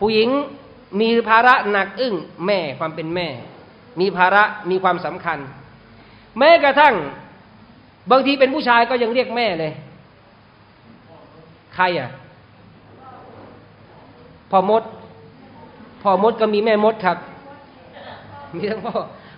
ผู้หญิงมีภาระหนักอึ้งแม่ความเป็นแม่ มีภาระมีความสำคัญ แม้กระทั่ง บางทีเป็นผู้ชายก็ยังเรียกแม่เลย ใครอะพ่อมดพ่อมดก็มีแม่มดครับ มีทั้งพ่อ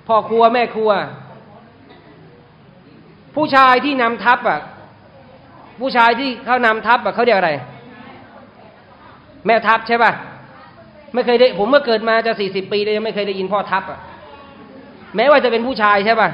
พ่อครัวแม่ครัว ผู้ชายที่นำทัพอะ ผู้ชายที่เขานำทัพอะเขาเรียกอะไร แม่ทัพใช่ป่ะไม่เคยได้ผมเมื่อเกิดมาจะสี่สิบปีเลยยังไม่เคยได้ยินพ่อทัพอะ แม้ว่าจะเป็นผู้ชายใช่ป่ะ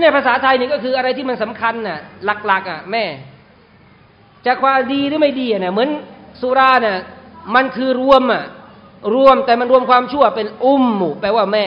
ในภาษาไทยนี่ก็คืออะไรที่มันสำคัญน่ะหลักๆอะแม่จะความดีหรือไม่ดีเนี่ยเหมือนสุราเนี่ยมันคือรวมอะรวมแต่มันรวมความชั่วเป็นอุ้มหมู่แปลว่าแม่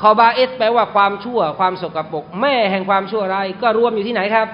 คอบาเอสแปลว่าความชั่ว ความสกปรกแม่แห่งความชั่วร้ายก็รวมอยู่ที่ไหนครับ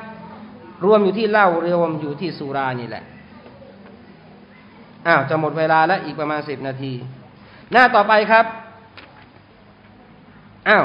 รวมอยู่ที่เหล้ารวมอยู่ที่สุรานี่แหละอ้าวจะหมดเวลาแล้วอีกประมาณสิบนาที หน้าต่อไปครับอ้าว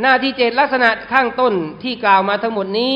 หน้าที่เจ็ดลักษณะข้างต้นที่กล่าวมาทั้งหมดนี้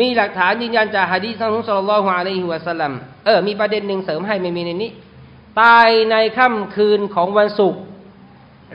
มีหลักฐานยืนยันจากฮะดีษของสุลต่านอะลัยฮิวะสัลลัมเออมีประเด็นหนึ่งเสริมให้ไม่มีในนี้ ตายในค่ำคืนของวันศุกร์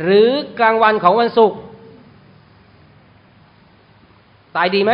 หรือกลางวันของวันศุกร์ตายดีไหม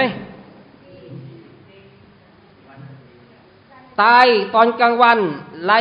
ตายตอนกลางวันไล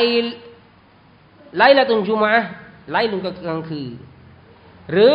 ไลละตุนจุมะไลลุนก็กลางคืนหรือ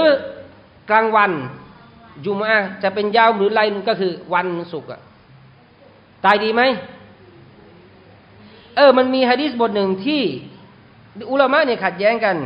กลางวัน จุมะจะเป็นยาวหรือไลลุนก็คือวันศุกร์ตายดีไหมเออมันมีฮะดิษบทหนึ่งที่อุลามะเนี่ยขัดแย้งกัน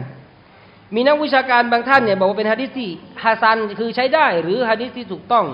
มีนักวิชาการบางท่านเนี่ยบอกว่าเป็นฮะดิษที่ฮาซันคือใช้ได้หรือฮะดิษที่ถูกต้อง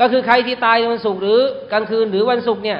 ก็คือใครที่ตายในวันศุกร์หรือกลางคืนหรือวันศุกร์เนี่ย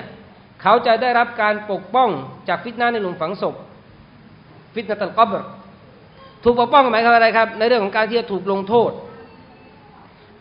เขาจะได้รับการปกป้องจากฟิตนาในหลุมฝังศพ ฟิตนาตัลกอบถูกปกป้องหมายความอะไรครับ ในเรื่องของการที่จะถูกลงโทษ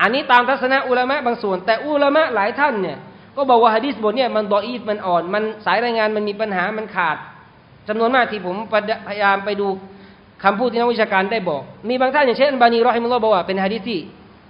อันนี้ตามทัศนะอุลามะบางส่วน แต่อุลามะหลายท่านเนี่ยก็บอกว่าฮะดิษบทเนี่ยมันดออีฟมันอ่อนมันสายรายงานมันมีปัญหามันขาดจำนวนมากที่ผมพยายามไปดูคำพูดที่นักวิชาการได้บอก มีบางท่านอย่างเช่นบานีรอฮิมุลลอฮ์บอกว่าเป็นฮะดิษที่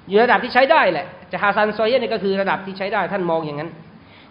อยู่ระดับที่ใช้ได้แหละจะฮาซันซอยเยนี่ก็คือระดับที่ใช้ได้ท่านมองอย่างนั้น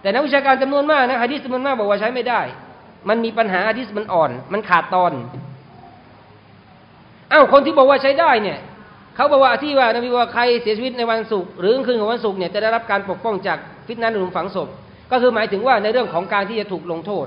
แต่นักวิชาการจำนวนมากนะฮะดิษจำนวนมากบอกว่าใช้ไม่ได้ มันมีปัญหาฮะดิษมันอ่อน มันขาดตอนอ้าวคนที่บอกว่าใช้ได้เนี่ย เขาบอกว่าที่ว่านบีว่าใครเสียชีวิตในวันศุกร์หรือคืนของวันศุกร์เนี่ยจะได้รับการปกป้องจากฟิตนั้นหลุมฝังศพ ก็คือหมายถึงว่าในเรื่องของการที่จะถูกลงโทษ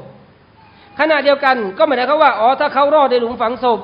ขณะเดียวกันก็หมายถึงว่าอ๋อถ้าเขารอดในหลุมฝังศพ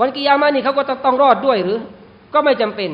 วันกิยามานี่เขาก็ต้องรอดด้วยหรือ ก็ไม่จำเป็น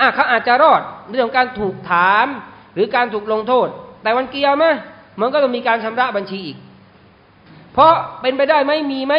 อะเขาอาจจะรอดเรื่องการถูกถามหรือการถูกลงโทษ แต่วันกิยามะมันก็ต้องมีการชำระบัญชีอีก เพราะเป็นไปได้ไหมมีไหม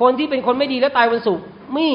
คนที่เป็นคนไม่ดีแล้วตายวันศุกร์มี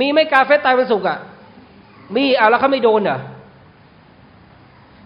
มีไม่กาเฟตตายวันศุกร์อะ มีเอาแล้วเขาไม่โดนเหรอ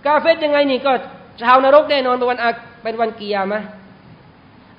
กาเฟตยังไงนี่ก็ชาวนรกแน่นอนเป็นวันเป็นวันกียามะ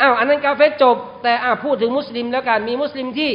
อ้าวอันนั้นกาเฟตจบ แต่อ่าพูดถึงมุสลิมแล้วกันมีมุสลิมที่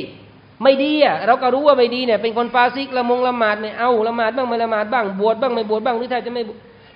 ไม่ดีอะเราก็รู้ว่าไม่ดีเนี่ยเป็นคนฟาซิกละมงละหมาดไม่เอาละหมาดบ้างไม่ละหมาดบ้างบวชบ้างไม่บวชบ้างหรือแทบจะไม่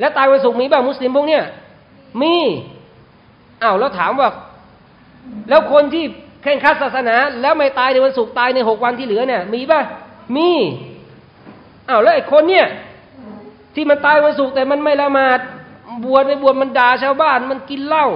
แล้วตายวันศุกร์มีบ้างมุสลิมพวกเนี้ยมีอ้าวแล้วถามว่า แล้วคนที่ เข่งคัดศาสนา แล้วไม่ตายในวันศุกร์ตายในหกวันที่เหลือเนี่ยมีป่ะมีอ้าวแล้วไอ้คนเนี่ย ที่มันตายวันศุกร์แต่มันไม่ละหมาดบวชไม่บวชมันด่าชาวบ้าน มันกินเหล้า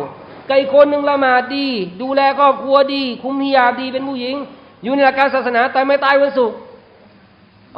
ไก่คนหนึ่งละหมาดดี ดูแลครอบครัวดี คุมฮิยาดีเป็นผู้หญิง อยู่ในหลักการศาสนาแต่ไม่ตายวันศุกร์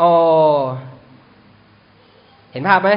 อ๋อเห็นภาพไหม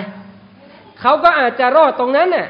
เขาก็อาจจะรอดตรงนั้นเนี่ย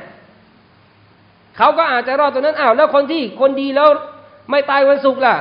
เขาก็อาจจะรอดตรงนั้นอ้าวแล้วคนที่คนดีแล้ว ไม่ตายวันศุกร์ล่ะ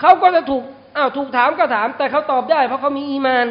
เขาก็จะถูกอ้าวถูกถามก็ถาม แต่เขาตอบได้ เพราะเขามีอีมาน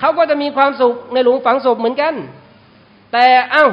เขาก็จะมีความสุขในหลุมฝังศพเหมือนกัน แต่อ้าว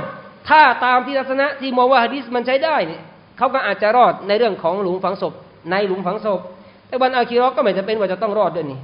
ถ้าตามที่ลักษณะที่มองว่าฮะดิษมันใช้ได้เนี่ยเขาก็อาจจะรอดในเรื่องของหลุมฝังศพ ในหลุมฝังศพ แต่วันอาคีรอก็ไม่จะเป็นว่าจะต้องรอดด้วยนี่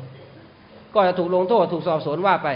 ก็จะถูกลงโทษถูกสอบสวนว่าไป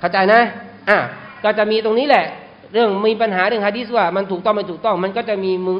เข้าใจนะอะก็จะมีตรงนี้แหละ เรื่องมีปัญหาเรื่องฮะดิษว่ามันถูกต้องไม่ถูกต้อง มันก็จะมีมึง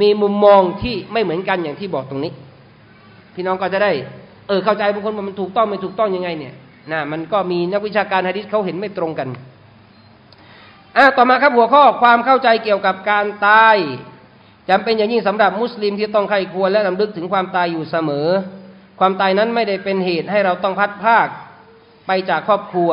มีมุมมองที่ไม่เหมือนกันอย่างที่บอกตรงนี้ พี่น้องก็จะได้ เออเข้าใจบางคนว่ามันถูกต้องไม่ถูกต้องยังไงเนี่ยนะมันก็มีนักวิชาการฮะดิษเขาเห็นไม่ตรงกันอ่าต่อมาครับหัวข้อความเข้าใจเกี่ยวกับการตายจำเป็นอย่างยิ่งสำหรับมุสลิมที่ต้องใครควรและลำลึกถึงความตายอยู่เสมอ ความตายนั้นไม่ได้เป็นเหตุให้เราต้องพัดภาค ไปจากครอบครัว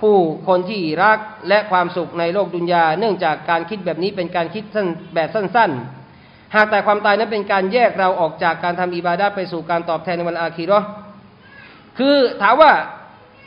ผู้คนที่รักและความสุขในโลกดุนยา เนื่องจากการคิดแบบนี้เป็นการคิดสั้นแบบสั้นๆ หากแต่ความตายนั้นเป็นการแยกเราออกจากการทำอิบาดาไปสู่การตอบแทนในวันอาคีรอคือถามว่า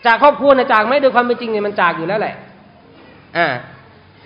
จากครอบครัวนะจากไหมโดยความเป็นจริงเนี่ยมันจากอยู่แล้วแหละ อ่า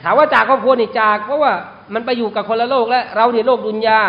ถามว่าจากครอบครัวนี่จาก เพราะว่ามันไปอยู่กับคนละโลกแล้วเราเนี่ยโลกดุนยา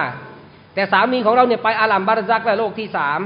แต่สามีของเราเนี่ยไปอาลัมบารซักและโลกที่สาม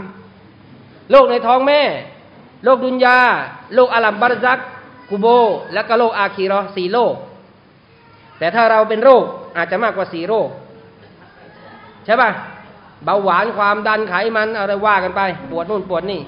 โลกในท้องแม่ โลกดุนยาโลกอาลัมบารซักกูโบ และก็โลกอาคีรอสี่โลก แต่ถ้าเราเป็นโรคอาจจะมากกว่าสี่โรค ใช่ป่ะเบาหวานความดันไขมันอะไรว่ากันไป ปวดนู่นปวดนี่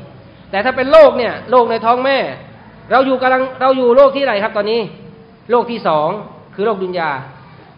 แต่ถ้าเป็นโรคเนี่ยโรคในท้องแม่ เราอยู่กำลังเราอยู่โรคที่ไหนครับตอนนี้โรคที่สองคือโรคดุนยา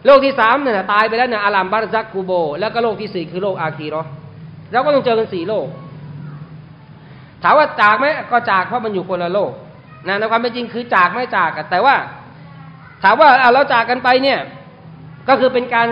โรคที่สามเนี่ยตายไปแล้วเนี่ยอาลามบารซักกูโบ แล้วก็โรคที่สี่คือโรคอาคีรอเราก็ต้องเจอกันสี่โรคถามว่าจากไหมก็จากเพราะมันอยู่คนละโลกนะในความเป็นจริงคือจากไม่จากแต่ว่า ถามว่าเราจากกันไปเนี่ย ก็คือเป็นการ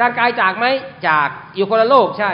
ร่างกายจากไหมจากอยู่คนละโลกใช่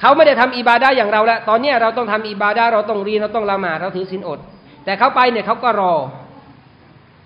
เขาไม่ได้ทำอิบาดาอย่างเราแล้วตอนนี้เราต้องทำอิบาดาเราต้องเรียนเราต้องละหมาดเราถือศีลอด แต่เขาไปเนี่ยเขาก็รอ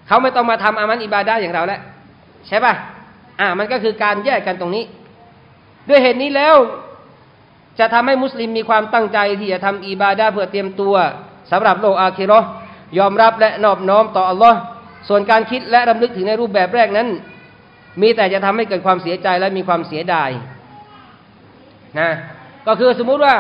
เขาไม่ต้องมาทำอามันอิบาดาอย่างเราแล้วใช่ปะอ่ามันก็คือการแยกกันตรงนี้ ด้วยเหตุนี้แล้ว จะทำให้มุสลิมมีความตั้งใจที่จะทำอิบาดาเพื่อเตรียมตัวสำหรับโลกอาคิรอยอมรับและนอบน้อมต่ออัลลอฮ์ส่วนการคิดและรำลึกถึงในรูปแบบแรกนั้น มีแต่จะทำให้เกิดความเสียใจและมีความเสียดายนะก็คือสมมุติว่า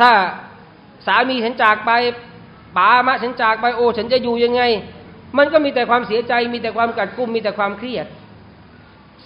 ถ้าสามีฉันจากไปป๋ามะฉันจากไปโอ้ฉันจะอยู่ยังไง มันก็มีแต่ความเสียใจ มีแต่ความกัดกุ้มมีแต่ความเครียด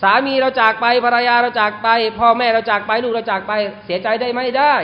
สามีเราจากไปภรรยาเราจากไป พ่อแม่เราจากไปลูกเราจากไปเสียใจได้ไหมได้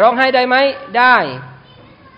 ร้องไห้ได้ไหมได้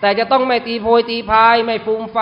แต่จะต้องไม่ตีโพยตีพาย ไม่ฟูมฟ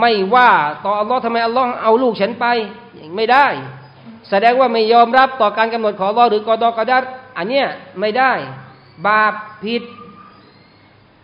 ไม่ว่าต่ออัลลอฮ์ทำไมอัลลอฮ์เอาลูกฉันไปไม่ได้ แสดงว่าไม่ยอมรับต่อการกำหนดของอัลอหรือกอดอกอดัดอันเนี้ยไม่ได้ บาปผิด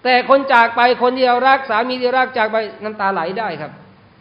แต่คนจากไปคนที่เรารักสามีที่รักจากไปน้ำตาไหลได้ครับ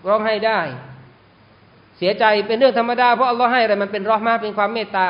ร้องไห้ได้ เสียใจเป็นเรื่องธรรมดาเพราะอัลลอฮ์ให้อะไรมันเป็นรอห์มาเป็นความเมตตา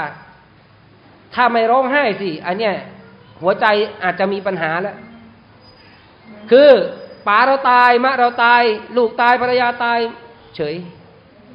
ถ้าไม่ร้องไห้สิอันเนี้ยหัวใจอาจจะมีปัญหาแล้ว คือป๋าเราตายมะเราตาย ลูกตายภรรยาตาย เฉย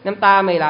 น้ำตาไม่ไหล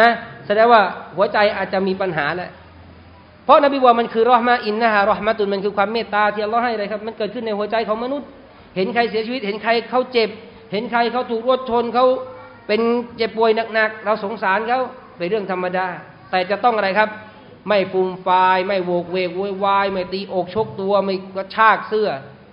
ฮะแสดงว่าหัวใจอาจจะมีปัญหาแหล้วเพราะนบีว่ามันคือรอห์มาอินนะฮะรอห์มาตุนมันคือความเมตตาที่อัลลอฮ์ให้เลยครับ มันเกิดขึ้นในหัวใจของมนุษย์ เห็นใครเสียชีวิต เห็นใครเขาเจ็บ เห็นใครเขาถูกรถชนเขาเป็นเจ็บป่วยหนักๆเราสงสารเขาเป็นเรื่องธรรมดา แต่จะต้องอะไรครับ ไม่ฟูมฟาย ไม่โวกเวกโวยวายไม่ตีอกชกตัวไม่กระชากเสื้อ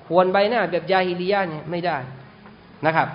ควรใบหน้าแบบยาฮิลียะเนี่ยไม่ได้นะครับ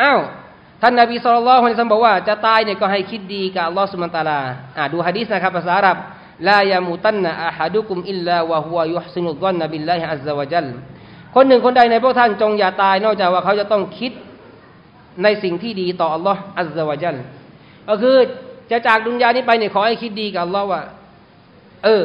อ้าว ท่านนบีสุลต่านบอกว่าจะตายเนี่ยก็ให้คิดดีกับอัลลอฮฺสุลตาลาอ่าดูฮะดีษนะครับภาษาอาหรับลายามุตันนะอาฮัดุคุมอิลลาวะฮุวายุฮซินุดอนนบิลลาฮิอัลลอฮวะจัลคนหนึ่งคนใดในพวกท่านจงอย่าตายนอกจากว่าเขาจะต้องคิดในสิ่งที่ดีต่ออัลลอฮฺอัลลอฮวะจัลก็คือจะจากดุนยานี้ไปเนี่ยขอให้คิดดีกับอัลลอฮ์ว่า เออ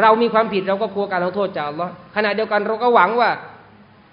เรามีความผิดเราก็กลัวการลงโทษจากอัลลอฮ์ขณะเดียวกันเราก็หวังว่า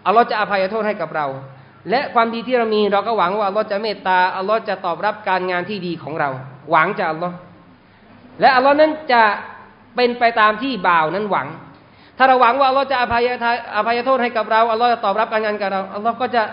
อัลลอฮ์จะอภัยโทษให้กับเรา และความดีที่เรามีเราก็หวังว่าอัลลอฮ์จะเมตตาอัลลอฮ์จะตอบรับการงานที่ดีของเรา หวังจากอัลลอฮ์และอัลลอฮ์นั้นจะเป็นไปตามที่บ่าวนั้นหวัง ถ้าเราหวังว่าอัลลอฮ์จะอภัยอภัยโทษให้กับเราอัลลอฮ์จะตอบรับการงานกับเราอัลลอฮ์ก็จะ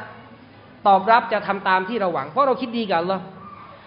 ตอบรับจะทำตามที่เราหวัง เพราะเราคิดดีกับอัลลอฮ์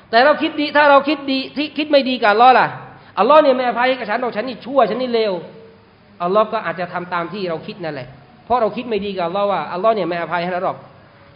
แต่เราคิดดีถ้าเราคิดดีที่คิดไม่ดีกับอัลลอฮ์ล่ะอัลลอฮ์เนี่ยไม่อภัยกับฉันบอกฉันนี่ชั่วฉันนี่เลวอัลลอฮ์ก็อาจจะทำตามที่เราคิดนั่นแหละเพราะเราคิดไม่ดีกับอัลลอฮ์ว่าอัลลอฮ์เนี่ยไม่อภัยให้เราหรอก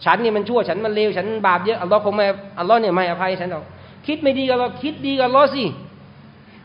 ฉันนี่มันชั่วฉันมันเลวฉันบาปเยอะอัลลอฮ์คงไม่อัลลอฮ์เนี่ยไม่อภัยฉันหรอกคิดไม่ดีกับเราคิดดีกับอัลลอฮ์สิ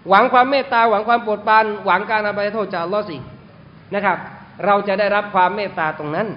หวังความเมตตาหวังความโปรดปรานหวังการอภัยโทษจากอัลลอฮ์สินะครับ เราจะได้รับความเมตตาตรงนั้น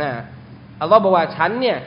นะอัลลอฮ์บอกว่าฉันเนี่ย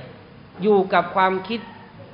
อยู่กับความคิด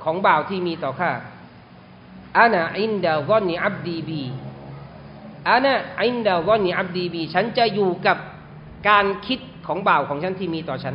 ของบ่าวที่มีต่อข้าอานะอินดาก้อนนีอับดีบีอานะอินดาก้อนนีอับดีบีฉันจะอยู่กับการคิดของบ่าวของฉันที่มีต่อฉัน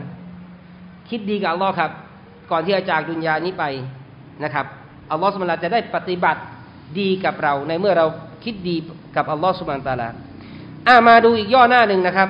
คิดดีกับอัลลอฮ์ครับ ก่อนที่จะจากดุนยานี้ไปนะครับอัลลอฮ์สุบานจะได้ปฏิบัติดีกับเรา ในเมื่อเราคิดดีกับอัลลอฮ์สุบานตาลาอ่ามาดูอีกย่อหน้าหนึ่งนะครับ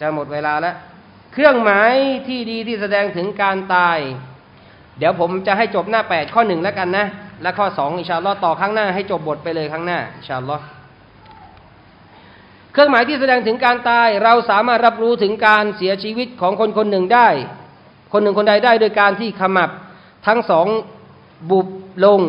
จะหมดเวลาแล้ว เครื่องหมายที่ดีที่แสดงถึงการตาย เดี๋ยวผมจะให้จบหน้าแปดข้อหนึ่งแล้วกันนะ และข้อสองอิชาลอต่อข้างหน้าให้จบบทไปเลยข้างหน้าอิชาลอเครื่องหมายที่แสดงถึงการตาย เราสามารถรับรู้ถึงการเสียชีวิตของคนคนหนึ่งได้ คนหนึ่งคนใดได้โดยการที่ขมับทั้งสองบุบลง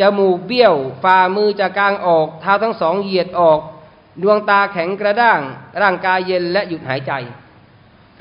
จมูกเบี้ยว ฝ่ามือจากกลางออก เท้าทั้งสองเหยียดออก ดวงตาแข็งกระด้าง ร่างกายเย็นและหยุดหายใจ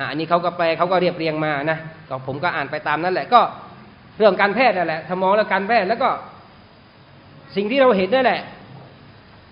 อันนี้เขาก็แปลเขาก็เรียบเรียงมานะก็ผมก็อ่านไปตามนั้นแหละ ก็เรื่องการแพทย์นั่นแหละถ้ามองแล้วการแพทย์แล้วก็ สิ่งที่เราเห็นนั่นแหละ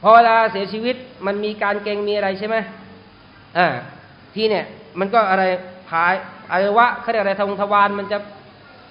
พอเวลาเสียชีวิตมันมีการเกงมีอะไรใช่ไหมอ่าที่เนี่ย มันก็อะไรพาย อวัยวะเขาเรียกอะไรทงทวารมันจะ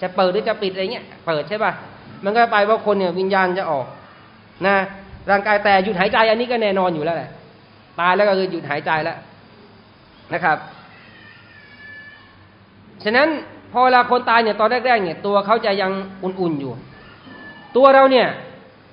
จะเปิดหรือจะปิดอะไรเงี้ยเปิดใช่ป่ะมันก็ไปว่าคนเนี่ยวิญญาณจะออกนะร่างกายแต่หยุดหายใจอันนี้ก็แน่นอนอยู่แล้วแหละตายแล้วก็คือหยุดหายใจแล้วนะครับฉะนั้นพอเวลาคนตายเนี่ยตอนแรกๆเนี่ยตัวเขาจะยังอุ่นๆอยู่ ตัวเราเนี่ย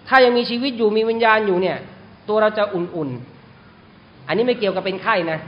ถ้ายังมีชีวิตอยู่มีวิญญาณอยู่เนี่ย ตัวเราจะอุ่นๆ อันนี้ไม่เกี่ยวกับเป็นไข้นะ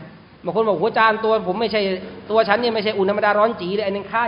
บางคนบอกหัวจานตัวผมไม่ใช่ตัวฉันเนี่ยไม่ใช่อุ่นธรรมดาร้อนจีเลยอันนั้นไข้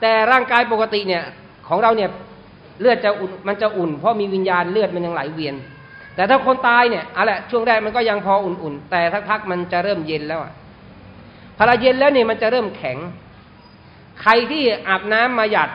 แต่ร่างกายปกติเนี่ยของเราเนี่ยเลือดจะอุ่นมันจะอุ่น เพราะมีวิญญาณเลือดมันยังไหลเวียน แต่ถ้าคนตายเนี่ยอะไรช่วงแรกมันก็ยังพออุ่นๆ แต่สักพักมันจะเริ่มเย็นแล้วอะพอเย็นแล้วเนี่ยมันจะเริ่มแข็ง ใครที่อาบน้ำมาหยัด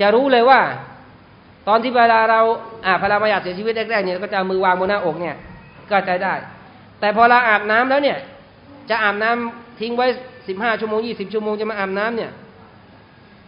จะรู้เลยว่า ตอนที่เวลาเราอาพลามาหยัดเสียชีวิตแรกๆเนี่ยก็จะมือวางบนหน้าอกเนี่ย ก็ใจได้ แต่พอเราอาบน้ำแล้วเนี่ย จะอาบน้ำทิ้งไว้สิบห้าชั่วโมงยี่สิบชั่วโมงจะมาอาบน้ำเนี่ย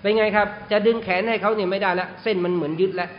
เป็นไงครับ จะดึงแขนให้เขาเนี่ยไม่ได้แล้วเส้นมันเหมือนยึดแล้ว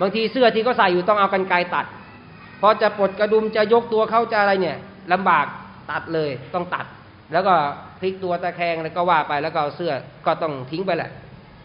บางทีเสื้อที่เขาใส่อยู่ต้องเอากันไกรตัด พอจะปลดกระดุมจะยกตัวเขาจะอะไรเนี่ยลำบากตัดเลยต้องตัด แล้วก็พลิกตัวตะแคงแล้วก็ว่าไปแล้วก็เอาเสื้อก็ต้องทิ้งไปแหละ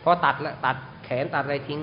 พอตัดแล้วตัดแขนตัดอะไรทิ้ง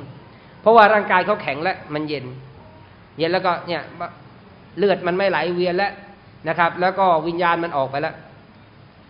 เพราะว่าร่างกายเขาแข็งแล้วมันเย็น เย็นแล้วก็เนี่ย เลือดมันไม่ไหลเวียนแล้วนะครับ แล้วก็วิญญาณมันออกไปแล้ว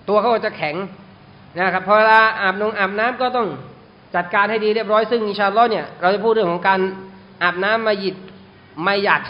ตัวเขาจะแข็งนะครับพอเวลาอาบนงอาบน้ำก็ต้องจัดการให้ดีเรียบร้อยซึ่งอิชาอัลลอเนี่ยเราจะพูดเรื่องของการอาบน้ำมาหยิดไม่หยัด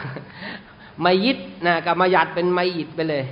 ไม่ยิดนะกับมาหยัดเป็นไม่หยิดไปเลย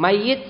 ไม่ยิด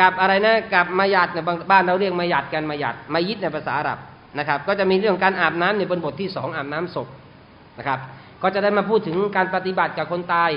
กับอะไรนะกับมาหยัดเนี่ยบ้านเราเรียกมาหยัดกันมาหยัดมายิดในภาษาอาหรับนะครับ ก็จะมีเรื่องการอาบน้ำในบนบทที่สองอาบน้ำศพนะครับ ก็จะได้มาพูดถึงการปฏิบัติกับคนตาย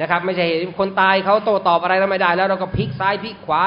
นะครับ ไม่ใช่คนตายเขาโต้ตอบอะไรเราไม่ได้ แล้วเราก็พลิกซ้ายพลิกขวา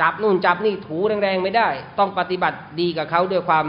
จับนู่นจับนี่ถูแรงๆไม่ได้ ต้องปฏิบัติดีกับเขาด้วยความ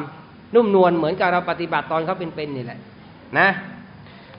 นุ่มนวลเหมือนกับเราปฏิบัติตอนเขาเป็นๆนี่แหละ นะ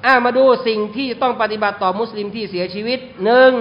อ่ามาดูสิ่งที่ต้องปฏิบัติต่อมุสลิมที่เสียชีวิตหนึ่ง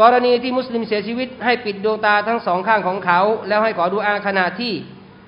กรณีที่มุสลิมเสียชีวิต ให้ปิดดวงตาทั้งสองข้างของเขา แล้วให้ขอดูอาขณะที่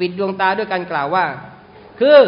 ปิดดวงตาด้วยการกล่าวว่า คือ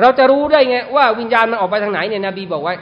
เราจะรู้ได้ไงว่าวิญญาณมันออกไปทางไหนเนี่ยนบีบอกไว้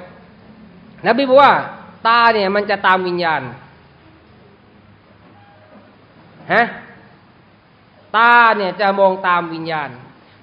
นบีบอกว่า ตาเนี่ยมันจะตามวิญญาณฮะตาเนี่ยจะมองตามวิญญาณ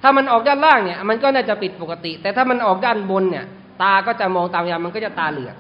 ถ้ามันออกด้านล่างเนี่ย มันก็น่าจะปิดปกติ แต่ถ้ามันออกด้านบนเนี่ย ตาก็จะมองตามวิญญาณมันก็จะตาเหลือก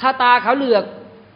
ถ้าตาเขาเหลือก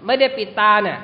ไม่ได้ปิดตาเนี่ย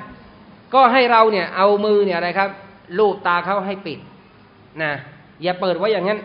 ก็ให้เราเนี่ยเอามือเนี่ยอะไรครับลูบตาเขาให้ปิดนะอย่าเปิดไว้อย่างนั้น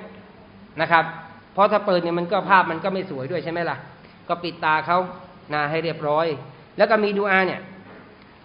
นะครับ เพราะถ้าเปิดเนี่ยมันก็ภาพมันก็ไม่สวยด้วยใช่ไหมล่ะ ก็ปิดตาเขา นะให้เรียบร้อย แล้วก็มีดุอาเนี่ย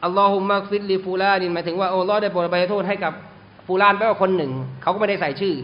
اللهم اغفر لفلان หมายถึงว่าโอ้อัลลอฮ์ได้โปรดอภัยโทษให้กับ فلان แปลว่าคนหนึ่ง เขาก็ไม่ได้ใส่ชื่อ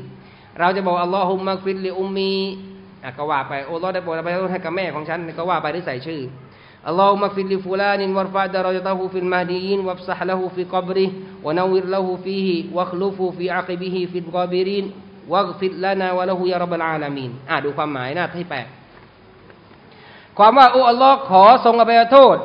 เราจะบอก اللهم اغفر لأمي ก็ว่าไปโอ้อัลลอฮ์ได้โปรดอภัยโทษให้กับแม่ของฉันก็ว่าไปด้วยใส่ชื่อاللهم اغفر لفلان وارفع درجته في المهديين وافسح له في قبره ونور له فيه واخلفه في عقبه في الغابرين واغفر لنا وله يا رب العالمين อ่าดูความหมายหน้าที่แปด ความว่าโอ้อัลลอฮ์ขอทรงอภัยโทษ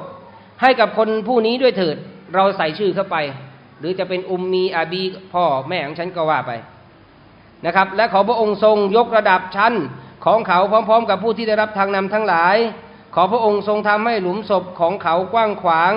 ให้กับคนผู้นี้ด้วยเถิด เราใส่ชื่อเข้าไป หรือจะเป็น أمي أبي พ่อแม่ของฉันก็ว่าไปนะครับ และขอพระองค์ทรงยกระดับชั้นของเขาพร้อม ๆ กับผู้ที่ได้รับทางนำทั้งหลาย ขอพระองค์ทรงทำให้หลุมศพของเขากว้างขวาง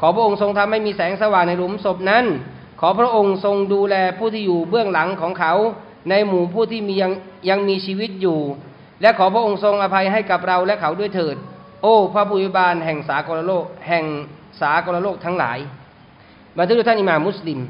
ขอพระองค์ทรงทำให้มีแสงสว่างในหลุมศพนั้น ขอพระองค์ทรงดูแลผู้ที่อยู่เบื้องหลังของเขา ในหมู่ผู้ที่มียังยังมีชีวิตอยู่ และขอพระองค์ทรงอภัยให้กับเราและเขาด้วยเถิด โอ้ พระผู้ิบานแห่งสากลโลก แห่งสากลโลกทั้งหลายบันทึกท่านอิหม่ามุสลิม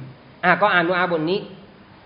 อะก็อ่านดูอาบทนี้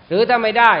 หรือถ้าไม่ได้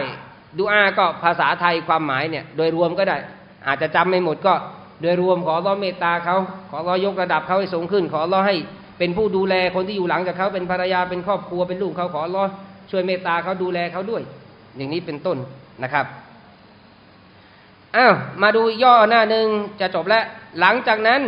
ดูอาก็ภาษาไทยความหมายเนี่ย โดยรวมก็ได้ อาจจะจำไม่หมดก็ โดยรวมขอร้อเมตตาเขาขอร้อยกระดับเขาให้สูงขึ้น ขอร้อให้เป็นผู้ดูแลคนที่อยู่หลังจากเขาเป็นภรรยาเป็นครอบครัวเป็นลูกเขาขอร้อช่วยเมตตาเขาดูแลเขาด้วย อย่างนี้เป็นต้นนะครับ อ้าวมาดูย่อหน้าหนึ่งจะจบแล้ว หลังจากนั้น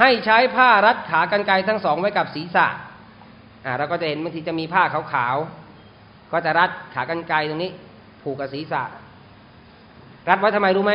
ให้ใช้ผ้ารัดขากันไกทั้งสองไว้กับศีรษะอ่าเราก็จะเห็นบางทีจะมีผ้าขาวๆก็จะรัดขากันไกตรงนี้ ผูกกับศีรษะ รัดไว้ทำไมรู้ไหม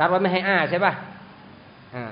รัดไว้ไม่ให้อ้าใช่ป่ะอ่า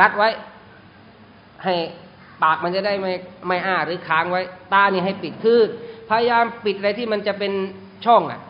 รัดไว้ ให้ปากมันจะได้ไม่ไม่อ้าหรือค้างไว้ ตานี่ให้ปิดคือพยายามปิดอะไรที่มันจะเป็นช่องอะ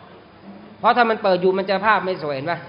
เพราะถ้ามันเปิดอยู่มันจะภาพไม่สวยเห็นปะ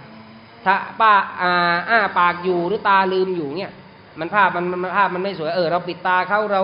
ถ้าป้าอ่าอ้าปากอยู่หรือตาลืมอยู่เนี่ย มันภาพมันมันภาพมันไม่สวยเออเราปิดตาเขาเรา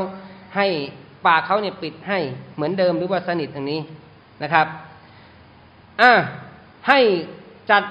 ให้ปากเขาเนี่ยปิดให้เหมือนเดิมหรือว่าสนิททางนี้นะครับอ่าให้จัด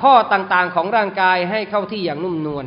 ข้อต่างๆของร่างกายให้เข้าที่อย่างนุ่มนวล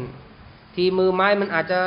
ทีมือไม้มันอาจจะ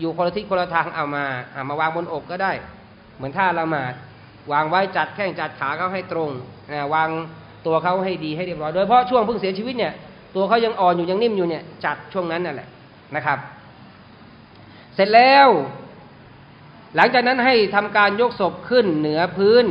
อยู่คนละทิศคนละทางเอามาเอามาวางบนอกก็ได้ เหมือนท่าละหมาด วางไว้จัดแข้งจัดขาเขาให้ตรงนะวางตัวเขาให้ดีให้เรียบร้อยโดยเฉพาะช่วงเพิ่งเสียชีวิตเนี่ยตัวเขายังอ่อนอยู่ยังนิ่มอยู่เนี่ยจัดช่วงนั้นนั่นแหละนะครับ เสร็จแล้ว หลังจากนั้นให้ทำการยกศพขึ้นเหนือพื้น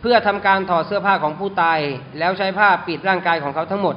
เพื่อทำการถอดเสื้อผ้าของผู้ตาย แล้วใช้ผ้าปิดร่างกายของเขาทั้งหมด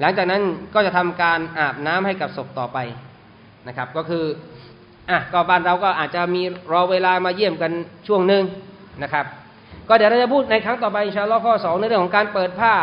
หลังจากนั้นก็จะทำการอาบน้ำให้กับศพต่อไปนะครับ ก็คืออะก็บ้านเราก็อาจจะมีรอเวลามาเยี่ยมกันช่วงหนึ่งนะครับ ก็เดี๋ยวเราจะพูดในครั้งต่อไปอินชาอัลลอฮ์ข้อสองในเรื่องของการเปิดผ้า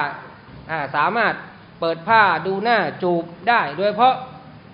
อ่าสามารถเปิดผ้าดูหน้าจูบได้ โดยเพราะ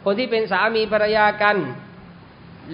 คนที่เป็นสามีภรรยากัน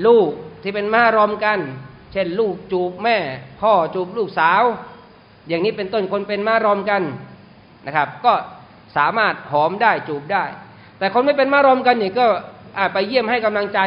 ลูกที่เป็นมารอมกัน เช่นลูกจูบแม่ พ่อจูบลูกสาว อย่างนี้เป็นต้นคนเป็นมารอมกันนะครับ ก็สามารถหอมได้จูบได้ แต่คนไม่เป็นมารอมกันเนี่ยก็ไปเยี่ยมให้กำลังใจ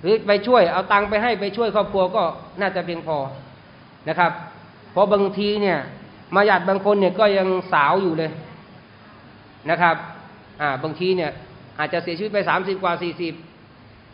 หรือไปช่วยเอาตังค์ไปให้ไปช่วยครอบครัวก็น่าจะเพียงพอนะครับ เพราะบางทีเนี่ย มาหยาดบางคนเนี่ยก็ยังสาวอยู่เลยนะครับอ่าบางทีเนี่ย อาจจะเสียชีวิตไปสามสิบกว่าสี่สิบ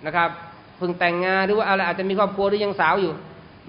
นะครับเพิ่งแต่งงานหรือว่าอะไรอาจจะมีครอบครัวหรือยังสาวอยู่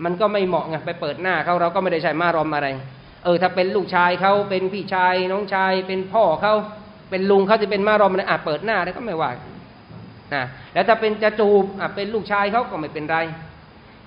มันก็ไม่เหมาะไงไปเปิดหน้าเขาเราก็ไม่ได้ใช้มารอมอะไร เออถ้าเป็นลูกชายเขาเป็นพี่ชายน้องชายเป็นพ่อเขาเป็นลุงเขาจะเป็นมะห์รอมอะไรอาจเปิดหน้าได้ก็ไม่ว่านะแล้วถ้าเป็นจะจูบอะเป็นลูกชายเขาก็ไม่เป็นไร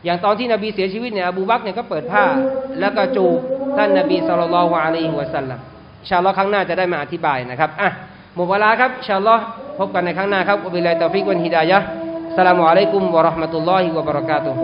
อย่างตอนที่นบีเสียชีวิตเนี่ยอบูบักเนี่ยก็เปิดผ้า แล้วก็จูบท่านนบี صلى الله عليه وسلم إن شاء الله ครั้งหน้าจะได้มาอธิบายนะครับอะหมดเวลาครับ إن شاء الله พบกันในครั้งหน้าครับوبالله التوفيق والهداية السلام عليكم ورحمة الله وبركاته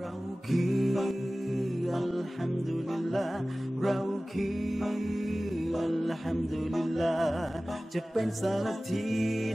เราคือ الحمد للهเราคืออัลฮัมดุลิลลาห์จะเป็นสารที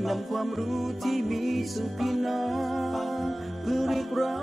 นำความรู้ที่มีสู่พี่น้อง เพื่อเรียกร้อ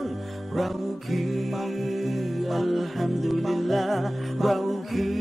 งเราคืออัลฮัมดุลิลลาเราคือ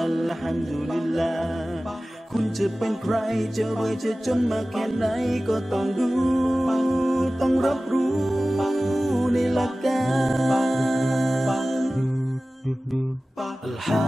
อัลฮัมดุลิลลาคุณจะเป็นใครจะรวยจะจนมาแค่ไหนก็ต้องดู ต้องรับรู้ในหลักการอัลฮั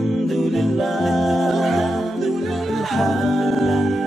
มดุลิลลาอัลฮัมดุลิลลา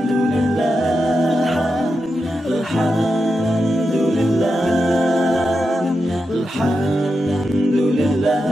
الحمد لله الحمد لله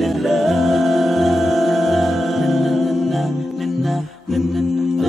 لله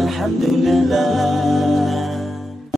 الحمد لله